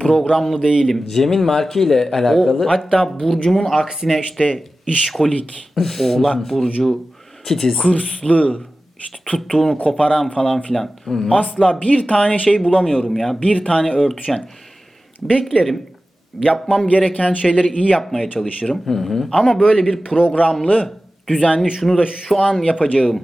Programlı değilim. Cemil Marki ile O alakalı hatta burcumun aksine işte işkolik, oğlak burcu, titiz. hırslı, işte tuttuğunu koparan falan filan. Asla bir tane şey bulamıyorum ya. Bir tane örtüşen. Beklerim. Yapmam gereken şeyleri iyi yapmaya çalışırım. Ama böyle bir programlı, düzenli şunu da şu an yapacağım.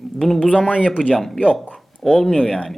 Bunu bu zaman yapacağım. Yok. Olmuyor yani.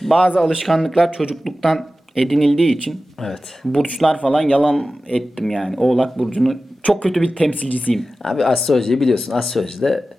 Bazı alışkanlıklar çocukluktan edinildiği için Evet. burçlar falan yalan ettim yani. Oğlak burcunu çok kötü bir temsilcisiyim. Abi astrolojiyi biliyorsun. Astrolojide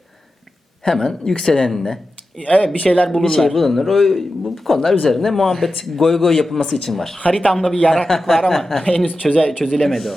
hemen yükselenine Evet bir şeyler bulurlar. bir şey bulunur. O, bu, bu konular üzerine muhabbet goy goy yapılması için var. Haritamda bir yaraklık var ama henüz çöze, çözülemedi o.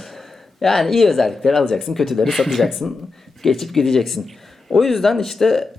Yani iyi özellikleri alacaksın, kötüleri satacaksın, geçip gideceksin. O yüzden işte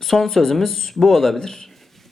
son sözümüz bu olabilir.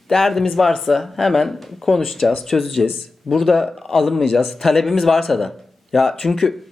Derdimiz varsa hemen konuşacağız, çözeceğiz. Burada alınmayacağız. Talebimiz varsa da. Ya çünkü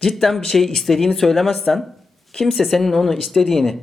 cidden bir şey istediğini söylemezsen kimse senin onu istediğini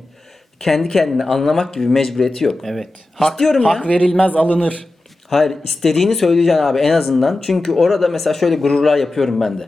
kendi kendine anlamak gibi mecburiyeti yok. Evet. Hak, İstiyorum ya. hak verilmez alınır. Hayır istediğini söyleyeceksin abi en azından. Çünkü orada mesela şöyle gururlar yapıyorum ben de.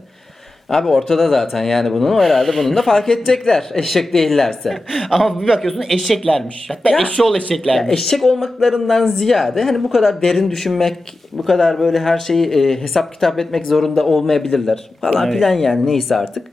Abi ortada zaten yani bunun herhalde bunun da fark edecekler eşek değillerse. Ama bir bakıyorsun eşeklermiş. Hatta Ya- eşşoğlu Ya eşeklermiş. eşek olmaklarından ziyade hani bu kadar derin düşünmek, bu kadar böyle her şeyi e, hesap kitap etmek zorunda olmayabilirler falan Evet. filan yani neyse artık.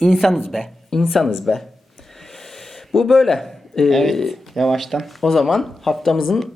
İnsanız be. İnsanız be. Bu böyle. Ee, Evet. Yavaştan. O zaman haftamızın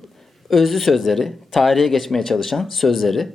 özlü sözleri, tarihe geçmeye çalışan sözleri.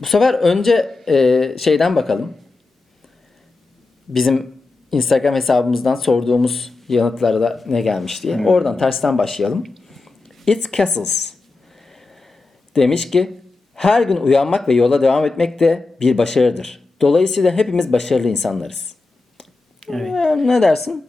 Bu sefer önce e, şeyden bakalım. Bizim Instagram hesabımızdan sorduğumuz yanıtlarda ne gelmiş diye. Oradan tersten başlayalım. It's castles. Demiş ki her gün uyanmak ve yola devam etmek de bir başarıdır. Dolayısıyla hepimiz başarılı insanlarız. Evet. Ee, Ne dersin?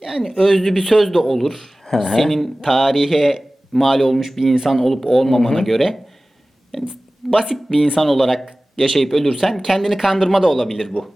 Yani özlü bir söz de olur. Senin tarihe mal olmuş bir insan olup olmamana göre yani basit bir insan olarak yaşayıp ölürsen kendini kandırma da olabilir bu.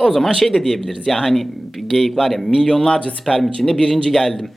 o zaman şey de diyebiliriz. Ya hani geyik var ya milyonlarca sperm içinde birinci geldim.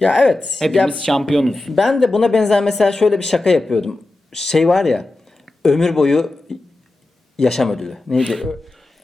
Ya evet. Ya- Hepimiz şampiyonuz. Ben de buna benzer mesela şöyle bir şaka yapıyordum. Şey var ya ömür boyu yaşam ödülü. Neydi?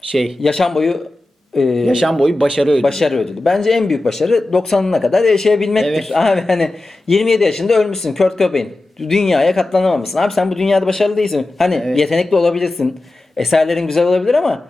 Şey Yaşam boyu e, yaşam boyu başarı ödülü. başarı ödülü. Bence en büyük başarı 90'ına kadar yaşayabilmektir. Evet. Abi hani 27 yaşında ölmüşsün Kurt Cobain. Dünyaya katlanamamışsın. Abi sen bu dünyada başarılı değilsin. Hani Evet. yetenekli olabilirsin. Eserlerin güzel olabilir ama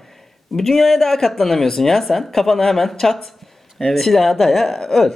bu dünyaya daha katlanamıyorsun ya sen. Kafana hemen çat. Evet. Silaha daya öl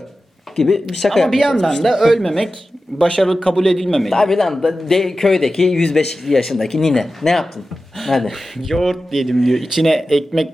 gibi bir şaka Ama bir yandan da ölmemek başarı kabul edilmemeli. Tabii lan da de, köydeki 105 yaşındaki nine. Ne yaptın? Hadi. Yoğurt yedim diyor. İçine ekmek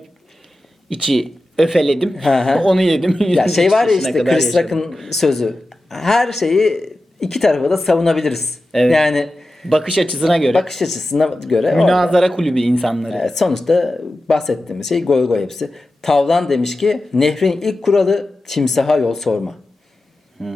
içi öfeledim. Onu yedim. ya şey var ya 105 işte Chris. Rock'ın sözü. Her şeyi iki tarafa da savunabiliriz. Evet. Yani Bakış açısına göre. bakış açısına göre. orada- Münazara kulübü insanları. Evet, sonuçta bahsettiğimiz şey goy goy hepsi. Tavlan demiş ki nehrin ilk kuralı timsaha yol sorma. Hmm,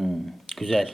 güzel.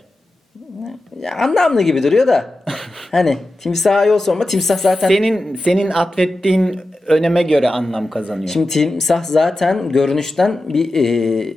Ya anlamlı gibi duruyor da. hani timsaha yol sorma. Timsah zaten Senin senin atfettiğin öneme göre anlam kazanıyor. Şimdi timsah zaten görünüşten bir e,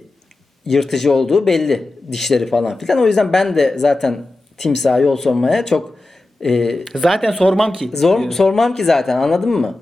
yırtıcı olduğu belli. Dişleri falan filan. O yüzden ben de zaten timsaha yol sormaya çok e, Zaten sormam ki. zor diyor. sormam ki zaten anladın mı?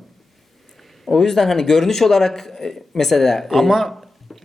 O yüzden hani görünüş olarak e, mesela e, Ama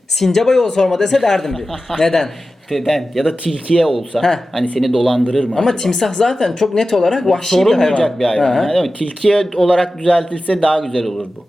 sincaba yol sorma dese derdim bir. Neden? Neden? Ya da tilkiye olsa Heh. hani seni dolandırır mı? Ama acaba? timsah zaten çok net olarak vahşi bir hayvan. bir hayvan. Ha. yani, değil mi? Tilkiye olarak düzeltilse daha güzel olur bu.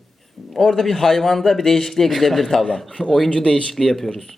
Orada bir hayvanda bir değişikliğe gidebilir tavlan. Oyuncu değişikliği yapıyoruz.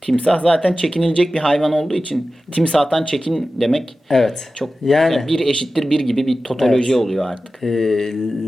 Timsah zaten çekinilecek bir hayvan olduğu için timsahtan çekin demek Evet. çok yani yani bir eşittir bir gibi bir totoloji Evet. oluyor artık. e,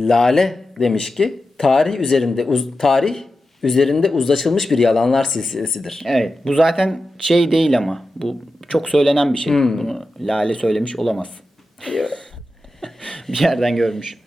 Lale demiş ki tarih üzerinde uz, tarih üzerinde uzlaşılmış bir yalanlar silsilesidir. Evet. Bu zaten şey değil ama. Bu çok söylenen bir şey. Hmm. Bunu Lale söylemiş olamaz. bir yerden görmüş.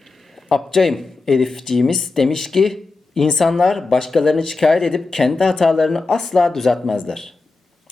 Apcayım Elifciğimiz demiş ki insanlar başkalarını şikayet edip kendi hatalarını asla düzeltmezler.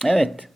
Evet.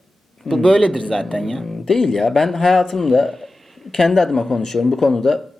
Hmm. Bu böyledir zaten ya. Değil ya ben hayatımda kendi adıma konuşuyorum bu konuda.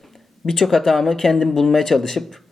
Birçok hatamı kendim bulmaya çalışıp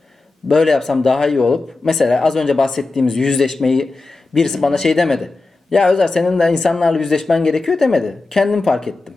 böyle yapsam daha iyi olup mesela az önce bahsettiğimiz yüzleşmeyi birisi bana şey demedi. Ya Özer senin de insanlarla yüzleşmen gerekiyor demedi. Kendim fark ettim.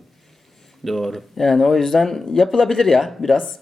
Doğru. Yani o yüzden yapılabilir ya biraz.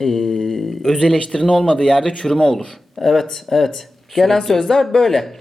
Ee, Öz eleştirinin olmadığı yerde çürüme olur. evet evet. Gelen sözler böyle.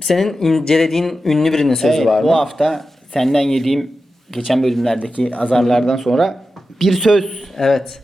Senin incelediğin ünlü birinin sözü Evet, var mı? bu hafta senden yediğim geçen bölümlerdeki azarlardan sonra bir söz Evet.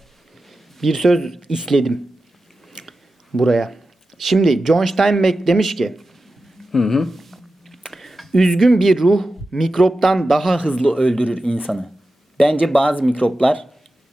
Bir söz isledim buraya. Şimdi John Steinbeck demiş ki Hı hı. Üzgün bir ruh mikroptan daha hızlı öldürür insanı. Bence bazı mikroplar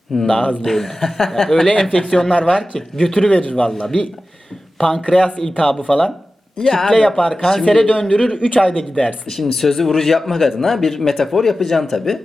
Hmm. daha hızlı öldürür. Yani öyle enfeksiyonlar var ki götürüverir valla. Bir pankreas iltihabı falan Ya kitle abi, yapar, kansere şimdi- döndürür, 3 ayda gidersin. Şimdi sözü vurucu yapmak adına bir metafor yapacaksın tabi.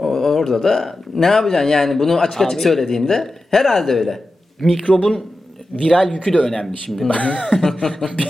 Orada da ne yapacaksın yani bunu açık açık Abi- söylediğinde herhalde öyle. Mikrobun viral yükü de önemli şimdi. bir,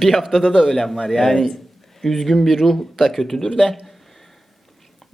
bir haftada da ölen var yani. Evet. Üzgün bir ruh da kötüdür de.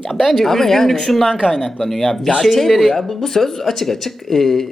Ya bence Ama üzgünlük yani- şundan kaynaklanıyor ya. Bir Ya şeyleri şey bu ya bu, bu söz açık açık e,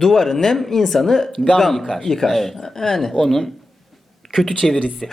duvarı nem insanı Gam gam, yıkar. yıkar. Evet. Yani. onun kötü çevirisi.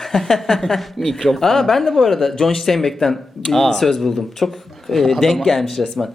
Mikrop. Aa ben de bu arada John Steinbeck'ten bir Aa. söz buldum. Çok e, Adama- denk gelmiş resmen.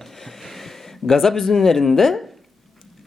Gazap üzümlerinde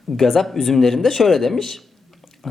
gazap üzümlerinde şöyle demiş.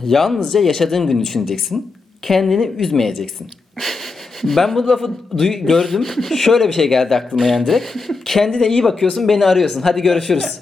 Yalnızca yaşadığın gün düşüneceksin. Kendini üzmeyeceksin. Ben bu lafı duy- gördüm. Şöyle bir şey geldi aklıma yani direkt. Kendine iyi bakıyorsun, beni arıyorsun. Hadi görüşürüz.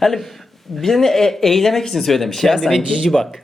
Hani birini e- eylemek için söylemiş ya Kendine sanki. cici bak.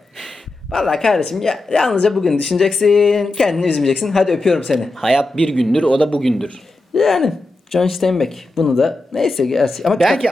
Vallahi kardeşim ya, yalnızca bugün düşüneceksin. Kendini üzmeyeceksin. Hadi öpüyorum seni. Hayat bir gündür o da bugündür. Yani John Steinbeck bunu da neyse gerçi ama Belki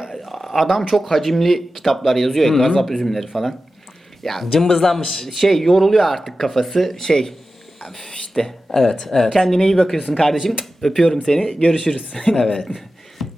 adam çok hacimli kitaplar yazıyor ya gazap üzümleri falan. Ya cımbızlanmış. şey yoruluyor artık kafası şey işte Evet, evet. kendine iyi bakıyorsun kardeşim öpüyorum seni görüşürüz. evet.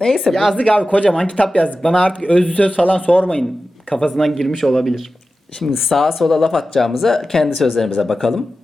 Neyse yazdık abi kocaman kitap yazdık bana artık özlü söz falan sormayın kafasından girmiş olabilir. Şimdi sağa sola laf atacağımıza kendi sözlerimize bakalım.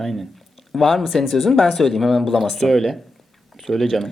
Aynen. Var mı senin sözün? Ben söyleyeyim hemen bulamazsam. Söyle. Söyle canım.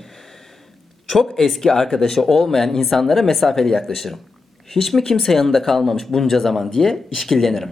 Çok eski arkadaşı olmayan insanlara mesafeli yaklaşırım. Hiç mi kimse yanında kalmamış bunca zaman diye işkillenirim.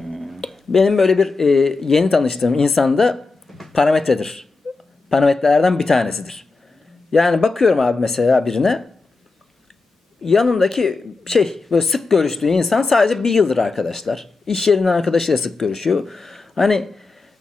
Benim böyle bir e, yeni tanıştığım insanda parametredir. Parametrelerden bir tanesidir. Yani bakıyorum abi mesela birine yanındaki şey böyle sık görüştüğü insan sadece bir yıldır arkadaşlar. İş yerinden arkadaşıyla sık görüşüyor. Hani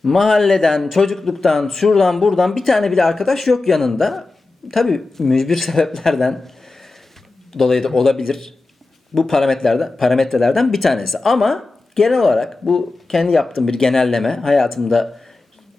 mahalleden, çocukluktan, şuradan buradan bir tane bile arkadaş yok yanında. Tabii mücbir sebeplerden dolayı da olabilir. Bu parametrelerden parametrelerden bir tanesi. Ama genel olarak bu kendi yaptığım bir genelleme hayatımda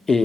e,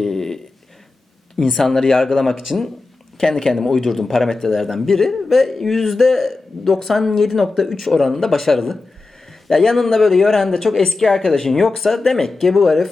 insanları yargılamak için kendi kendime uydurduğum parametrelerden biri ve %97.3 oranında başarılı. Ya yanında böyle yörende çok eski arkadaşın yoksa demek ki bu herif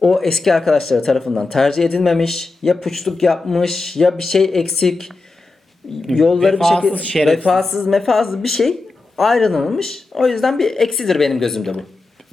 o eski arkadaşları tarafından tercih edilmemiş, ya puçluk yapmış, ya bir şey eksik, yolları bir Vefasız, şekilde şerefsiz. vefasız, mefasız bir şey ayrılmamış. O yüzden bir eksidir benim gözümde bu.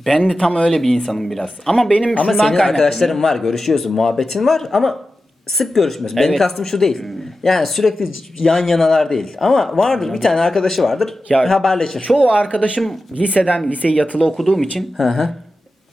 Ben de tam öyle bir insanım biraz. Ama benim Ama senin arkadaşların var, görüşüyorsun, muhabbetin var ama sık görüşmüyorsun. Benim Evet. kastım şu değil. Yani sürekli yan yanalar değil. Ama vardır bir tane arkadaşı vardır. Ya, haberleşir. Çoğu arkadaşım liseden liseyi yatılı okuduğum için Hı hı.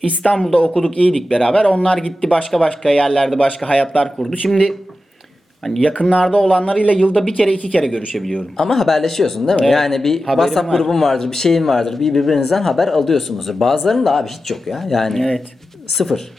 İstanbul'da okuduk iyiydik beraber. Onlar gitti başka başka yerlerde başka hayatlar kurdu. Şimdi hani yakınlarda olanlarıyla yılda bir kere iki kere görüşebiliyorum. Ama haberleşiyorsun değil mi? Evet. Yani bir Haberim WhatsApp var. grubun vardır, bir şeyin vardır. Bir birbirinizden haber alıyorsunuzdur. Bazılarının da abi hiç yok ya. Yani Evet. sıfır.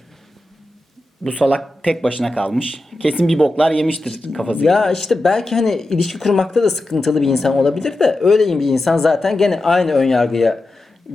Bu salak tek başına kalmış. Kesin bir boklar yemiştir kafası. Ya işte belki hani ilişki kurmakta da sıkıntılı bir insan olabilir de öyle bir insan zaten gene aynı ön yargıya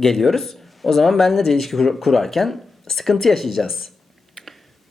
geliyoruz. O zaman benimle de ilişki kur- kurarken sıkıntı yaşayacağız.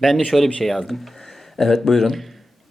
Ben de şöyle bir şey yazdım. Evet buyurun.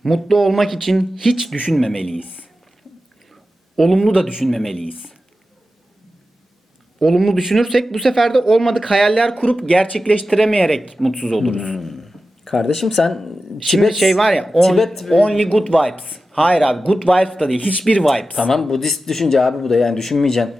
Mutlu olmak için hiç düşünmemeliyiz. Olumlu da düşünmemeliyiz. Olumlu düşünürsek bu sefer de olmadık hayaller kurup gerçekleştiremeyerek mutsuz oluruz. Kardeşim sen Şimdi Tibet- şey var ya on- Tibet only good vibes. Hayır abi good vibes da değil. Hiçbir vibes. tamam Budist düşünce abi bu da yani düşünmeyeceksin.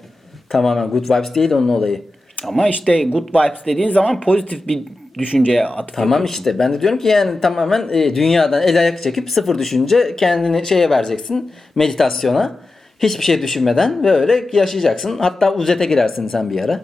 Tamamen good vibes değil onun olayı. Ama işte good vibes dediğin zaman pozitif bir düşünceye atıf Tamam ediyorsun. işte ben de diyorum ki yani tamamen e, dünyadan el ayak çekip sıfır düşünce kendini şeye vereceksin meditasyona. Hiçbir şey düşünmeden böyle yaşayacaksın. Hatta uzete girersin sen bir ara.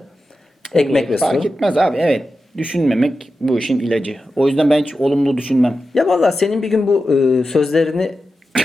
Ekmek ve su. Fark etmez abi evet. Düşünmemek bu işin ilacı. O yüzden ben hiç olumlu düşünmem. Ya vallahi senin bir gün bu e, sözlerini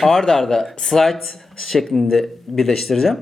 ard arda slide şeklinde birleştireceğim.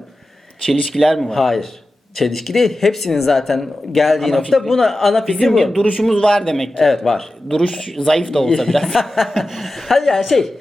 Çelişkiler mi var? Hayır. Çelişki değil. Hepsinin zaten geldiği Ana nokta fikri. buna ana fikri Bizim bu. bir duruşumuz var demek ki. Evet var. Duruş zayıf da olsa biraz. Hadi yani şey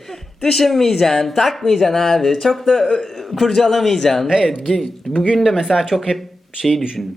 düşünmeyeceksin, takmayacaksın abi. Çok da ö, kurcalamayacaksın. evet bugün de mesela çok hep şeyi düşündüm.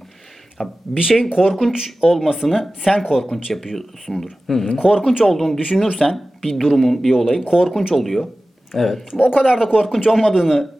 Bir şeyin korkunç olmasını sen korkunç yapıyorsundur. Korkunç olduğunu düşünürsen bir durumun, bir olayın korkunç oluyor. Evet. O kadar da korkunç olmadığını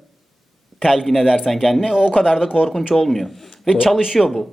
telkin edersen kendine o kadar da korkunç olmuyor. Ve çalışıyor bu.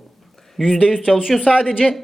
%100 çalışıyor. Sadece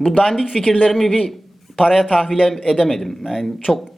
bu dandik fikirlerimi bir paraya tahvil edemedim. Yani çok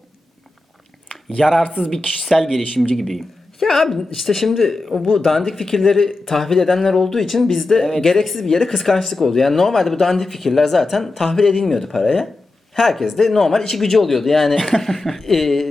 yararsız bir kişisel gelişimci gibiyim. Ya abi işte şimdi bu dandik fikirleri tahvil edenler olduğu için bizde Evet. gereksiz bir yere kıskançlık oldu. Yani normalde bu dandik fikirler zaten tahvil edilmiyordu paraya. Herkes de normal işi gücü oluyordu. Yani e,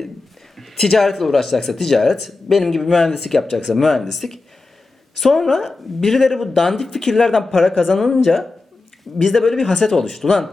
ticaretle uğraşacaksa ticaret, benim gibi mühendislik yapacaksa mühendislik. Sonra birileri bu dandik fikirlerden para kazanınca bizde böyle bir haset oluştu lan.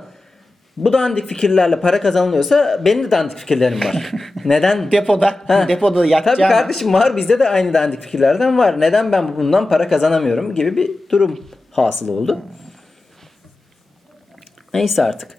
Bu dandik fikirlerle para kazanılıyorsa benim de dandik fikirlerim var. Neden? Depoda. Ha. Depoda Tabii yakacağım. kardeşim var bizde de aynı dandik fikirlerden var. Neden ben bundan para kazanamıyorum gibi bir durum hasıl oldu. Neyse artık.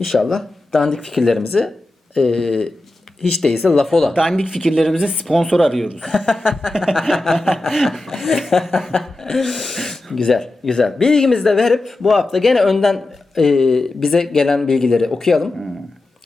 İnşallah dandik fikirlerimizi e, hiç değilse laf ola. Dandik fikirlerimize sponsor arıyoruz. Güzel, güzel. Bilgimizi de verip bu hafta gene önden e, bize gelen bilgileri okuyalım.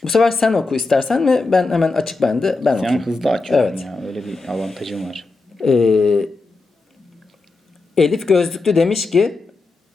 Bu sefer sen oku istersen mi? Ben hemen açık bende. Ben Sen okuyayım. hızlı açıyorsun Evet. ya. Öyle bir avantajın var. Ee, Elif Gözlüklü demiş ki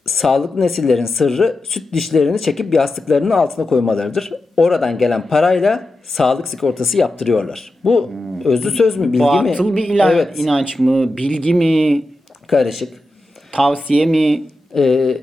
sağlıklı nesillerin sırrı süt dişlerini çekip yastıklarının altına koymalarıdır. Oradan gelen parayla sağlık sigortası yaptırıyorlar. Bu özlü söz mü bilgi mi? Batıl bir ilan, Evet. inanç mı? Bilgi mi? Karışık. Tavsiye mi? Ee,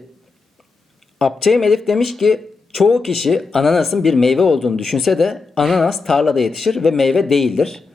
Abçeyim Elif demiş ki çoğu kişi ananasın bir meyve olduğunu düşünse de ananas tarlada yetişir ve meyve değildir.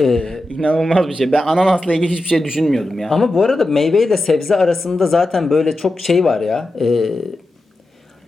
Ee, İnanılmaz bir şey. Ben ananasla ilgili hiçbir şey düşünmüyordum ya. Ama bu arada meyve ile sebze arasında zaten böyle çok şey var ya. Ee,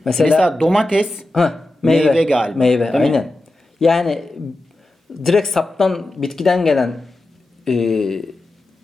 mesela, Mesela domates ha, meyve galiba, Meyve değil mi? aynen. Yani direkt saptan bitkiden gelen e,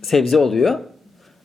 sebze oluyor.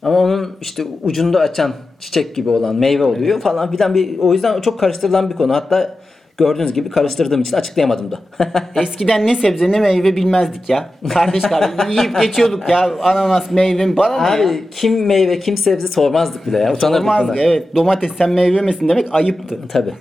Ama onun işte ucunda açan çiçek gibi olan meyve oluyor falan filan bir o yüzden çok karıştırılan bir konu. Hatta gördüğünüz gibi karıştırdığım için açıklayamadım da. Eskiden ne sebze ne meyve bilmezdik ya. Kardeş kardeş yiyip geçiyorduk ya. Ananas meyve? Bana ne ya? Abi kim meyve kim sebze sormazdık bile ya. Utanırdık Sormazdık buna. evet. Domates sen meyve misin demek ayıptı. Tabii.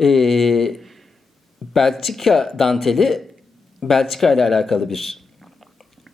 Ee, Belçika danteli Belçika ile alakalı bir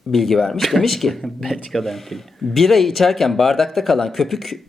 bilgi vermiş. Demiş ki Belçika danteli. birayı içerken bardakta kalan köpük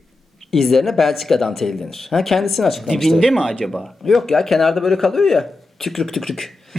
izlerine Belçika danteli denir. Ha, kendisini açıklamış. Dibinde mi acaba? Yok ya kenarda böyle kalıyor ya. Tükrük tükrük.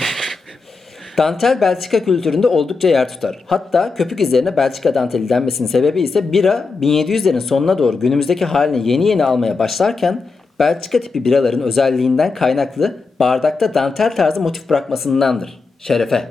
Dantel Belçika kültüründe oldukça yer tutar. Hatta köpük izlerine Belçika danteli denmesinin sebebi ise bira 1700'lerin sonuna doğru günümüzdeki halini yeni yeni almaya başlarken Belçika tipi biraların özelliğinden kaynaklı bardakta dantel tarzı motif bırakmasındandır. Şerefe.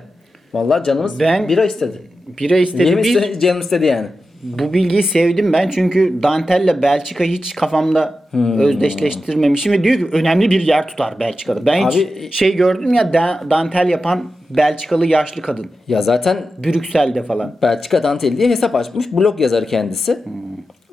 Vallahi canımız Ben- bira istedi. Bira istedi. Benim Bir, iste- canım istedi yani. bu bilgiyi sevdim ben çünkü dantelle Belçika hiç kafamda Hmm. özdeşleştirmemişim ve diyor ki önemli bir yer tutar Belçika'da. Ben hiç Abi- şey gördüm ya da- dantel yapan Belçikalı yaşlı kadın. Ya zaten Brüksel'de falan. Belçika danteli diye hesap açmış. Blog yazarı kendisi.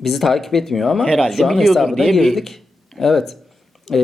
Bizi takip etmiyor ama Herhalde şu an hesabına diye bir- girdik. Evet. Ee,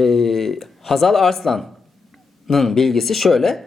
Hazal Arslan'ın bilgisi şöyle.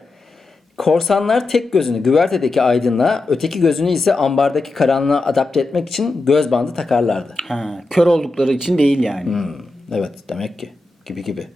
Korsanlar tek gözünü güvertedeki aydınlığa, öteki gözünü ise ambardaki karanlığa adapte etmek için göz bandı takarlardı. Ha, kör oldukları için değil yani. Hmm, evet demek ki. Gibi gibi.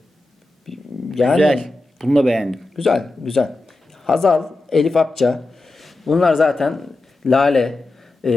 Yani Güzel. Bunu da beğendim. Güzel, güzel. Hazal, Elif Apça bunlar zaten Lale, e,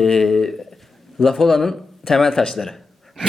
Lafola'nın temel taşları.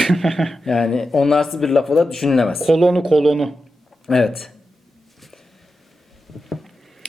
yani onlarsız bir Lafola düşünülemez. Kolonu kolonu. Evet.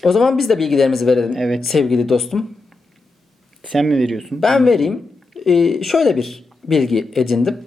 O zaman biz de bilgilerimizi verelim Evet. sevgili dostum. Sen mi veriyorsun? Ben vereyim. Ee, şöyle bir bilgi edindim.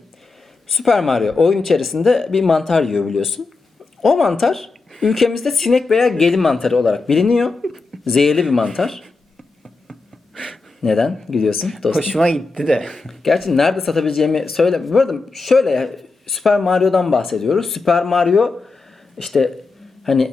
Super Mario oyun içerisinde bir mantar yiyor biliyorsun. O mantar ülkemizde sinek veya gelin mantarı olarak biliniyor. Zehirli bir mantar. Neden gülüyorsun dostum? Hoşuma gitti de. Gerçi nerede satabileceğimi söyle. Bu arada şöyle ya, Super Mario'dan bahsediyoruz. Super Mario işte hani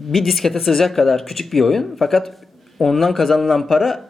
bir diskete sığacak kadar küçük bir oyun. Fakat ondan kazanılan para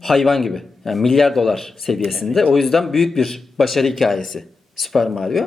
hayvan gibi. Yani milyar dolar seviyesinde. O yüzden büyük bir başarı hikayesi Super Mario.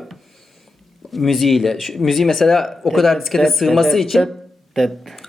Müziğiyle. Şu, müziği mesela o kadar diskete sığması için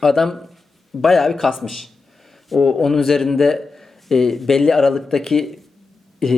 adam bayağı bir kasmış. O onun üzerinde e, belli aralıktaki e,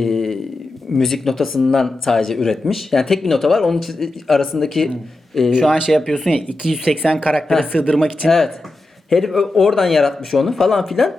müzik notasından sadece üretmiş. Yani tek bir nota var. Onun arasındaki e, Şu an şey yapıyorsun ya 280 karaktere Heh. sığdırmak için. Evet. Herif oradan yaratmış onu falan filan.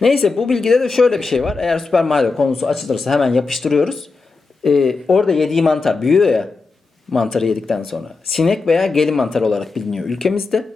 Neyse bu bilgide de şöyle bir şey var. Eğer Super Mario konusu açılırsa hemen yapıştırıyoruz. Ee, orada yediği mantar büyüyor ya mantarı yedikten sonra. Sinek veya gelin mantarı olarak biliniyor ülkemizde.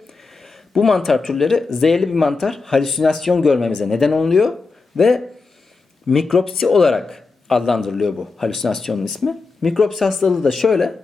Bu mantar türleri zehirli bir mantar halüsinasyon görmemize neden oluyor ve mikropsi olarak adlandırılıyor bu halüsinasyonun ismi. Mikropsi hastalığı da şöyle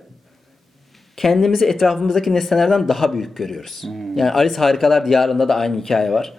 kendimizi etrafımızdaki nesnelerden daha büyük görüyoruz. Yani Alice Harikalar Diyarı'nda da aynı hikaye var.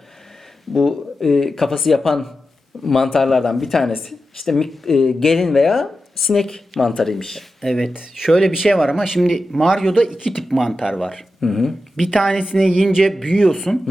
Bu e, kafası yapan mantarlardan bir tanesi işte e, gelin veya sinek mantarıymış. Evet. Şöyle bir şey var ama şimdi Mario'da iki tip mantar var. Bir tanesini yiyince büyüyorsun.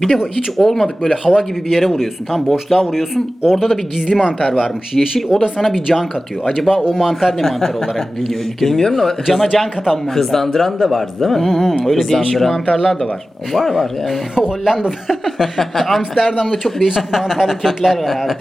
Bir de hiç olmadık böyle hava gibi bir yere vuruyorsun. Tam boşluğa vuruyorsun. Orada da bir gizli mantar varmış. Yeşil. O da sana bir can katıyor. Acaba o mantar ne mantar olarak biliniyor ülkede? Bilmiyorum da Cana can katan mantar. Hızlandıran da vardı değil mi? Hı hı, öyle değişik mantarlar da var. Var var yani. Hollanda'da, Amsterdam'da çok değişik mantarlı kekler var abi.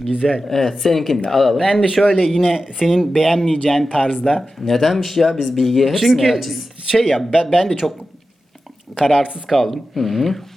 Güzel. Evet seninkini de alalım. Ben de şöyle yine senin beğenmeyeceğin tarzda. Nedenmiş ya biz bilgiye hepsini Çünkü açız. şey ya ben, ben de çok kararsız kaldım.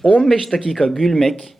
15 dakika gülmek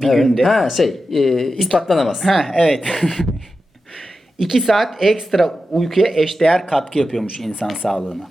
bir Evet. günde. Ha, Ha şey e, ispatlanamaz. evet. 2 saat ekstra uykuya eşdeğer katkı yapıyormuş insan sağlığına.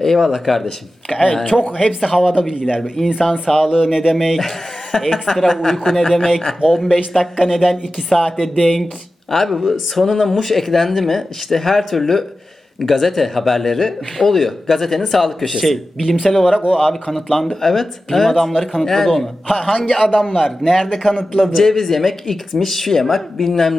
Eyvallah kardeşim. Yani- çok hepsi havada bilgiler. İnsan sağlığı ne demek? ekstra uyku ne demek? 15 dakika neden 2 saate denk? Abi bu sonuna muş eklendi mi işte her türlü gazete haberleri oluyor. Gazetenin sağlık köşesi. Şey, bilimsel olarak o abi kanıtlandı. Evet, Bilim evet. adamları kanıtladı Yani- onu. Ha, hangi adamlar? Nerede kanıtladı? Ceviz yemek, ikmiş, şu yemek bilmem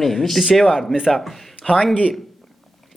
neymiş. bir şey vardı mesela hangi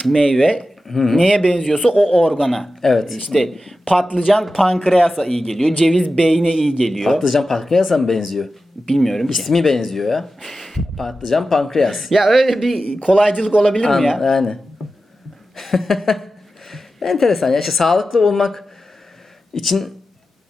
meyve neye benziyorsa o organa. Evet. İşte patlıcan pankreasa iyi geliyor. Ceviz beyne iyi geliyor. Patlıcan pankreasa mı benziyor? Bilmiyorum ki. İsmi benziyor ya. Patlıcan pankreas. Ya öyle bir kolaycılık olabilir mi An- ya? Yani. Enteresan ya. İşte sağlıklı olmak için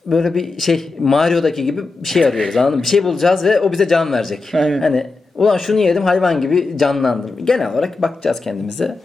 böyle bir şey Mario'daki gibi bir şey arıyoruz anladın mı? Bir şey bulacağız ve o bize can verecek. Aynen. Hani ulan şunu yedim hayvan gibi canlandım. Genel olarak bakacağız kendimize.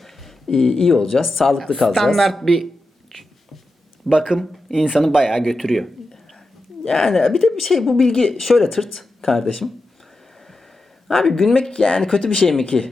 İyi, olacağız. Sağlıklı kalacağız. Standart bir bakım insanı bayağı götürüyor. Yani bir de bir şey bu bilgi şöyle tırt kardeşim. Abi gülmek yani kötü bir şey mi ki?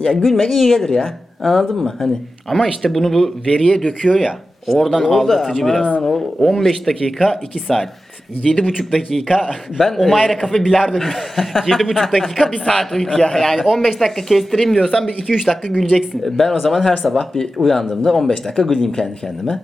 Ya gülmek iyi gelir ya. Anladın mı? Hani Ama işte bunu bu veriye döküyor ya. Oradan da aldatıcı aman, biraz. o- 15 dakika 2 saat. 7,5 dakika. Ben, o Mayra e, kafe bilardo. 7,5 dakika 1 saat uyku ya. Yani 15 dakika kestireyim diyorsan bir 2-3 dakika güleceksin. ben o zaman her sabah bir uyandığımda 15 dakika güleyim kendi kendime.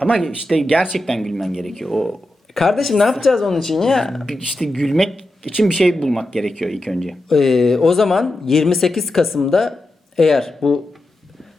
Ama işte gerçekten gülmen gerekiyor. O Kardeşim ne yapacağız onun için ya? işte gülmek için bir şey bulmak gerekiyor ilk önce. Ee, o zaman 28 Kasım'da eğer bu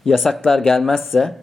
yasaklar gelmezse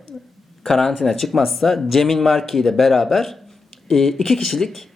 karantina çıkmazsa Cemil Marki ile beraber e, iki kişilik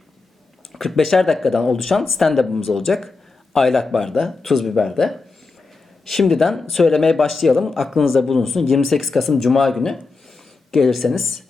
45'er dakikadan oluşan stand-up'ımız olacak. Aylak Bar'da, Tuz Biber'de. Şimdiden söylemeye başlayalım. Aklınızda bulunsun. 28 Kasım Cuma günü gelirseniz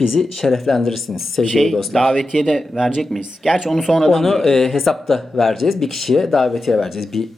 bizi şereflendirirsiniz sevgili Şey dostlar. davetiye de verecek miyiz? Gerçi onu sonradan Onu e, hesapta vereceğiz. Bir kişiye davetiye vereceğiz. Bir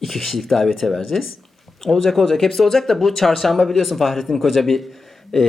iki kişilik davetiye vereceğiz. Olacak olacak. Hepsi olacak da bu çarşamba biliyorsun Fahrettin Koca bir e,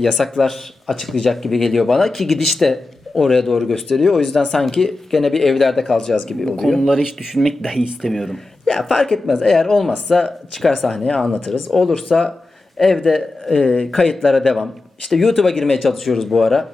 yasaklar açıklayacak gibi geliyor bana ki gidiş de oraya doğru gösteriyor. O yüzden sanki gene bir evlerde kalacağız gibi oluyor. konuları hiç düşünmek dahi istemiyorum. Ya fark etmez. Eğer olmazsa çıkar sahneye anlatırız. Olursa evde e, kayıtlara devam. İşte YouTube'a girmeye çalışıyoruz bu ara.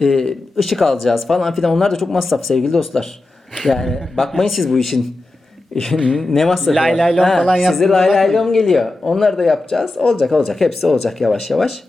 E, ışık alacağız falan filan. Onlar da çok masraf sevgili dostlar. Yani bakmayın siz bu işin ne masrafı Lay lay lom Ha, falan Size yaptığınıza lay lay lom geliyor. Onları da yapacağız. Olacak olacak. Hepsi olacak yavaş yavaş.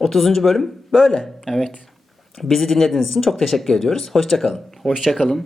30. bölüm böyle. Evet. Bizi dinlediğiniz için çok teşekkür ediyoruz. Hoşçakalın. Hoşçakalın.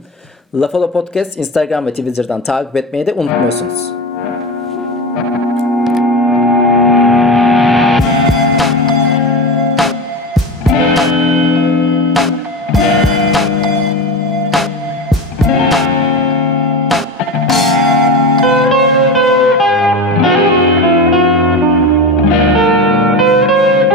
Lafalo Podcast Instagram ve Twitter'dan takip etmeyi de unutmuyorsunuz.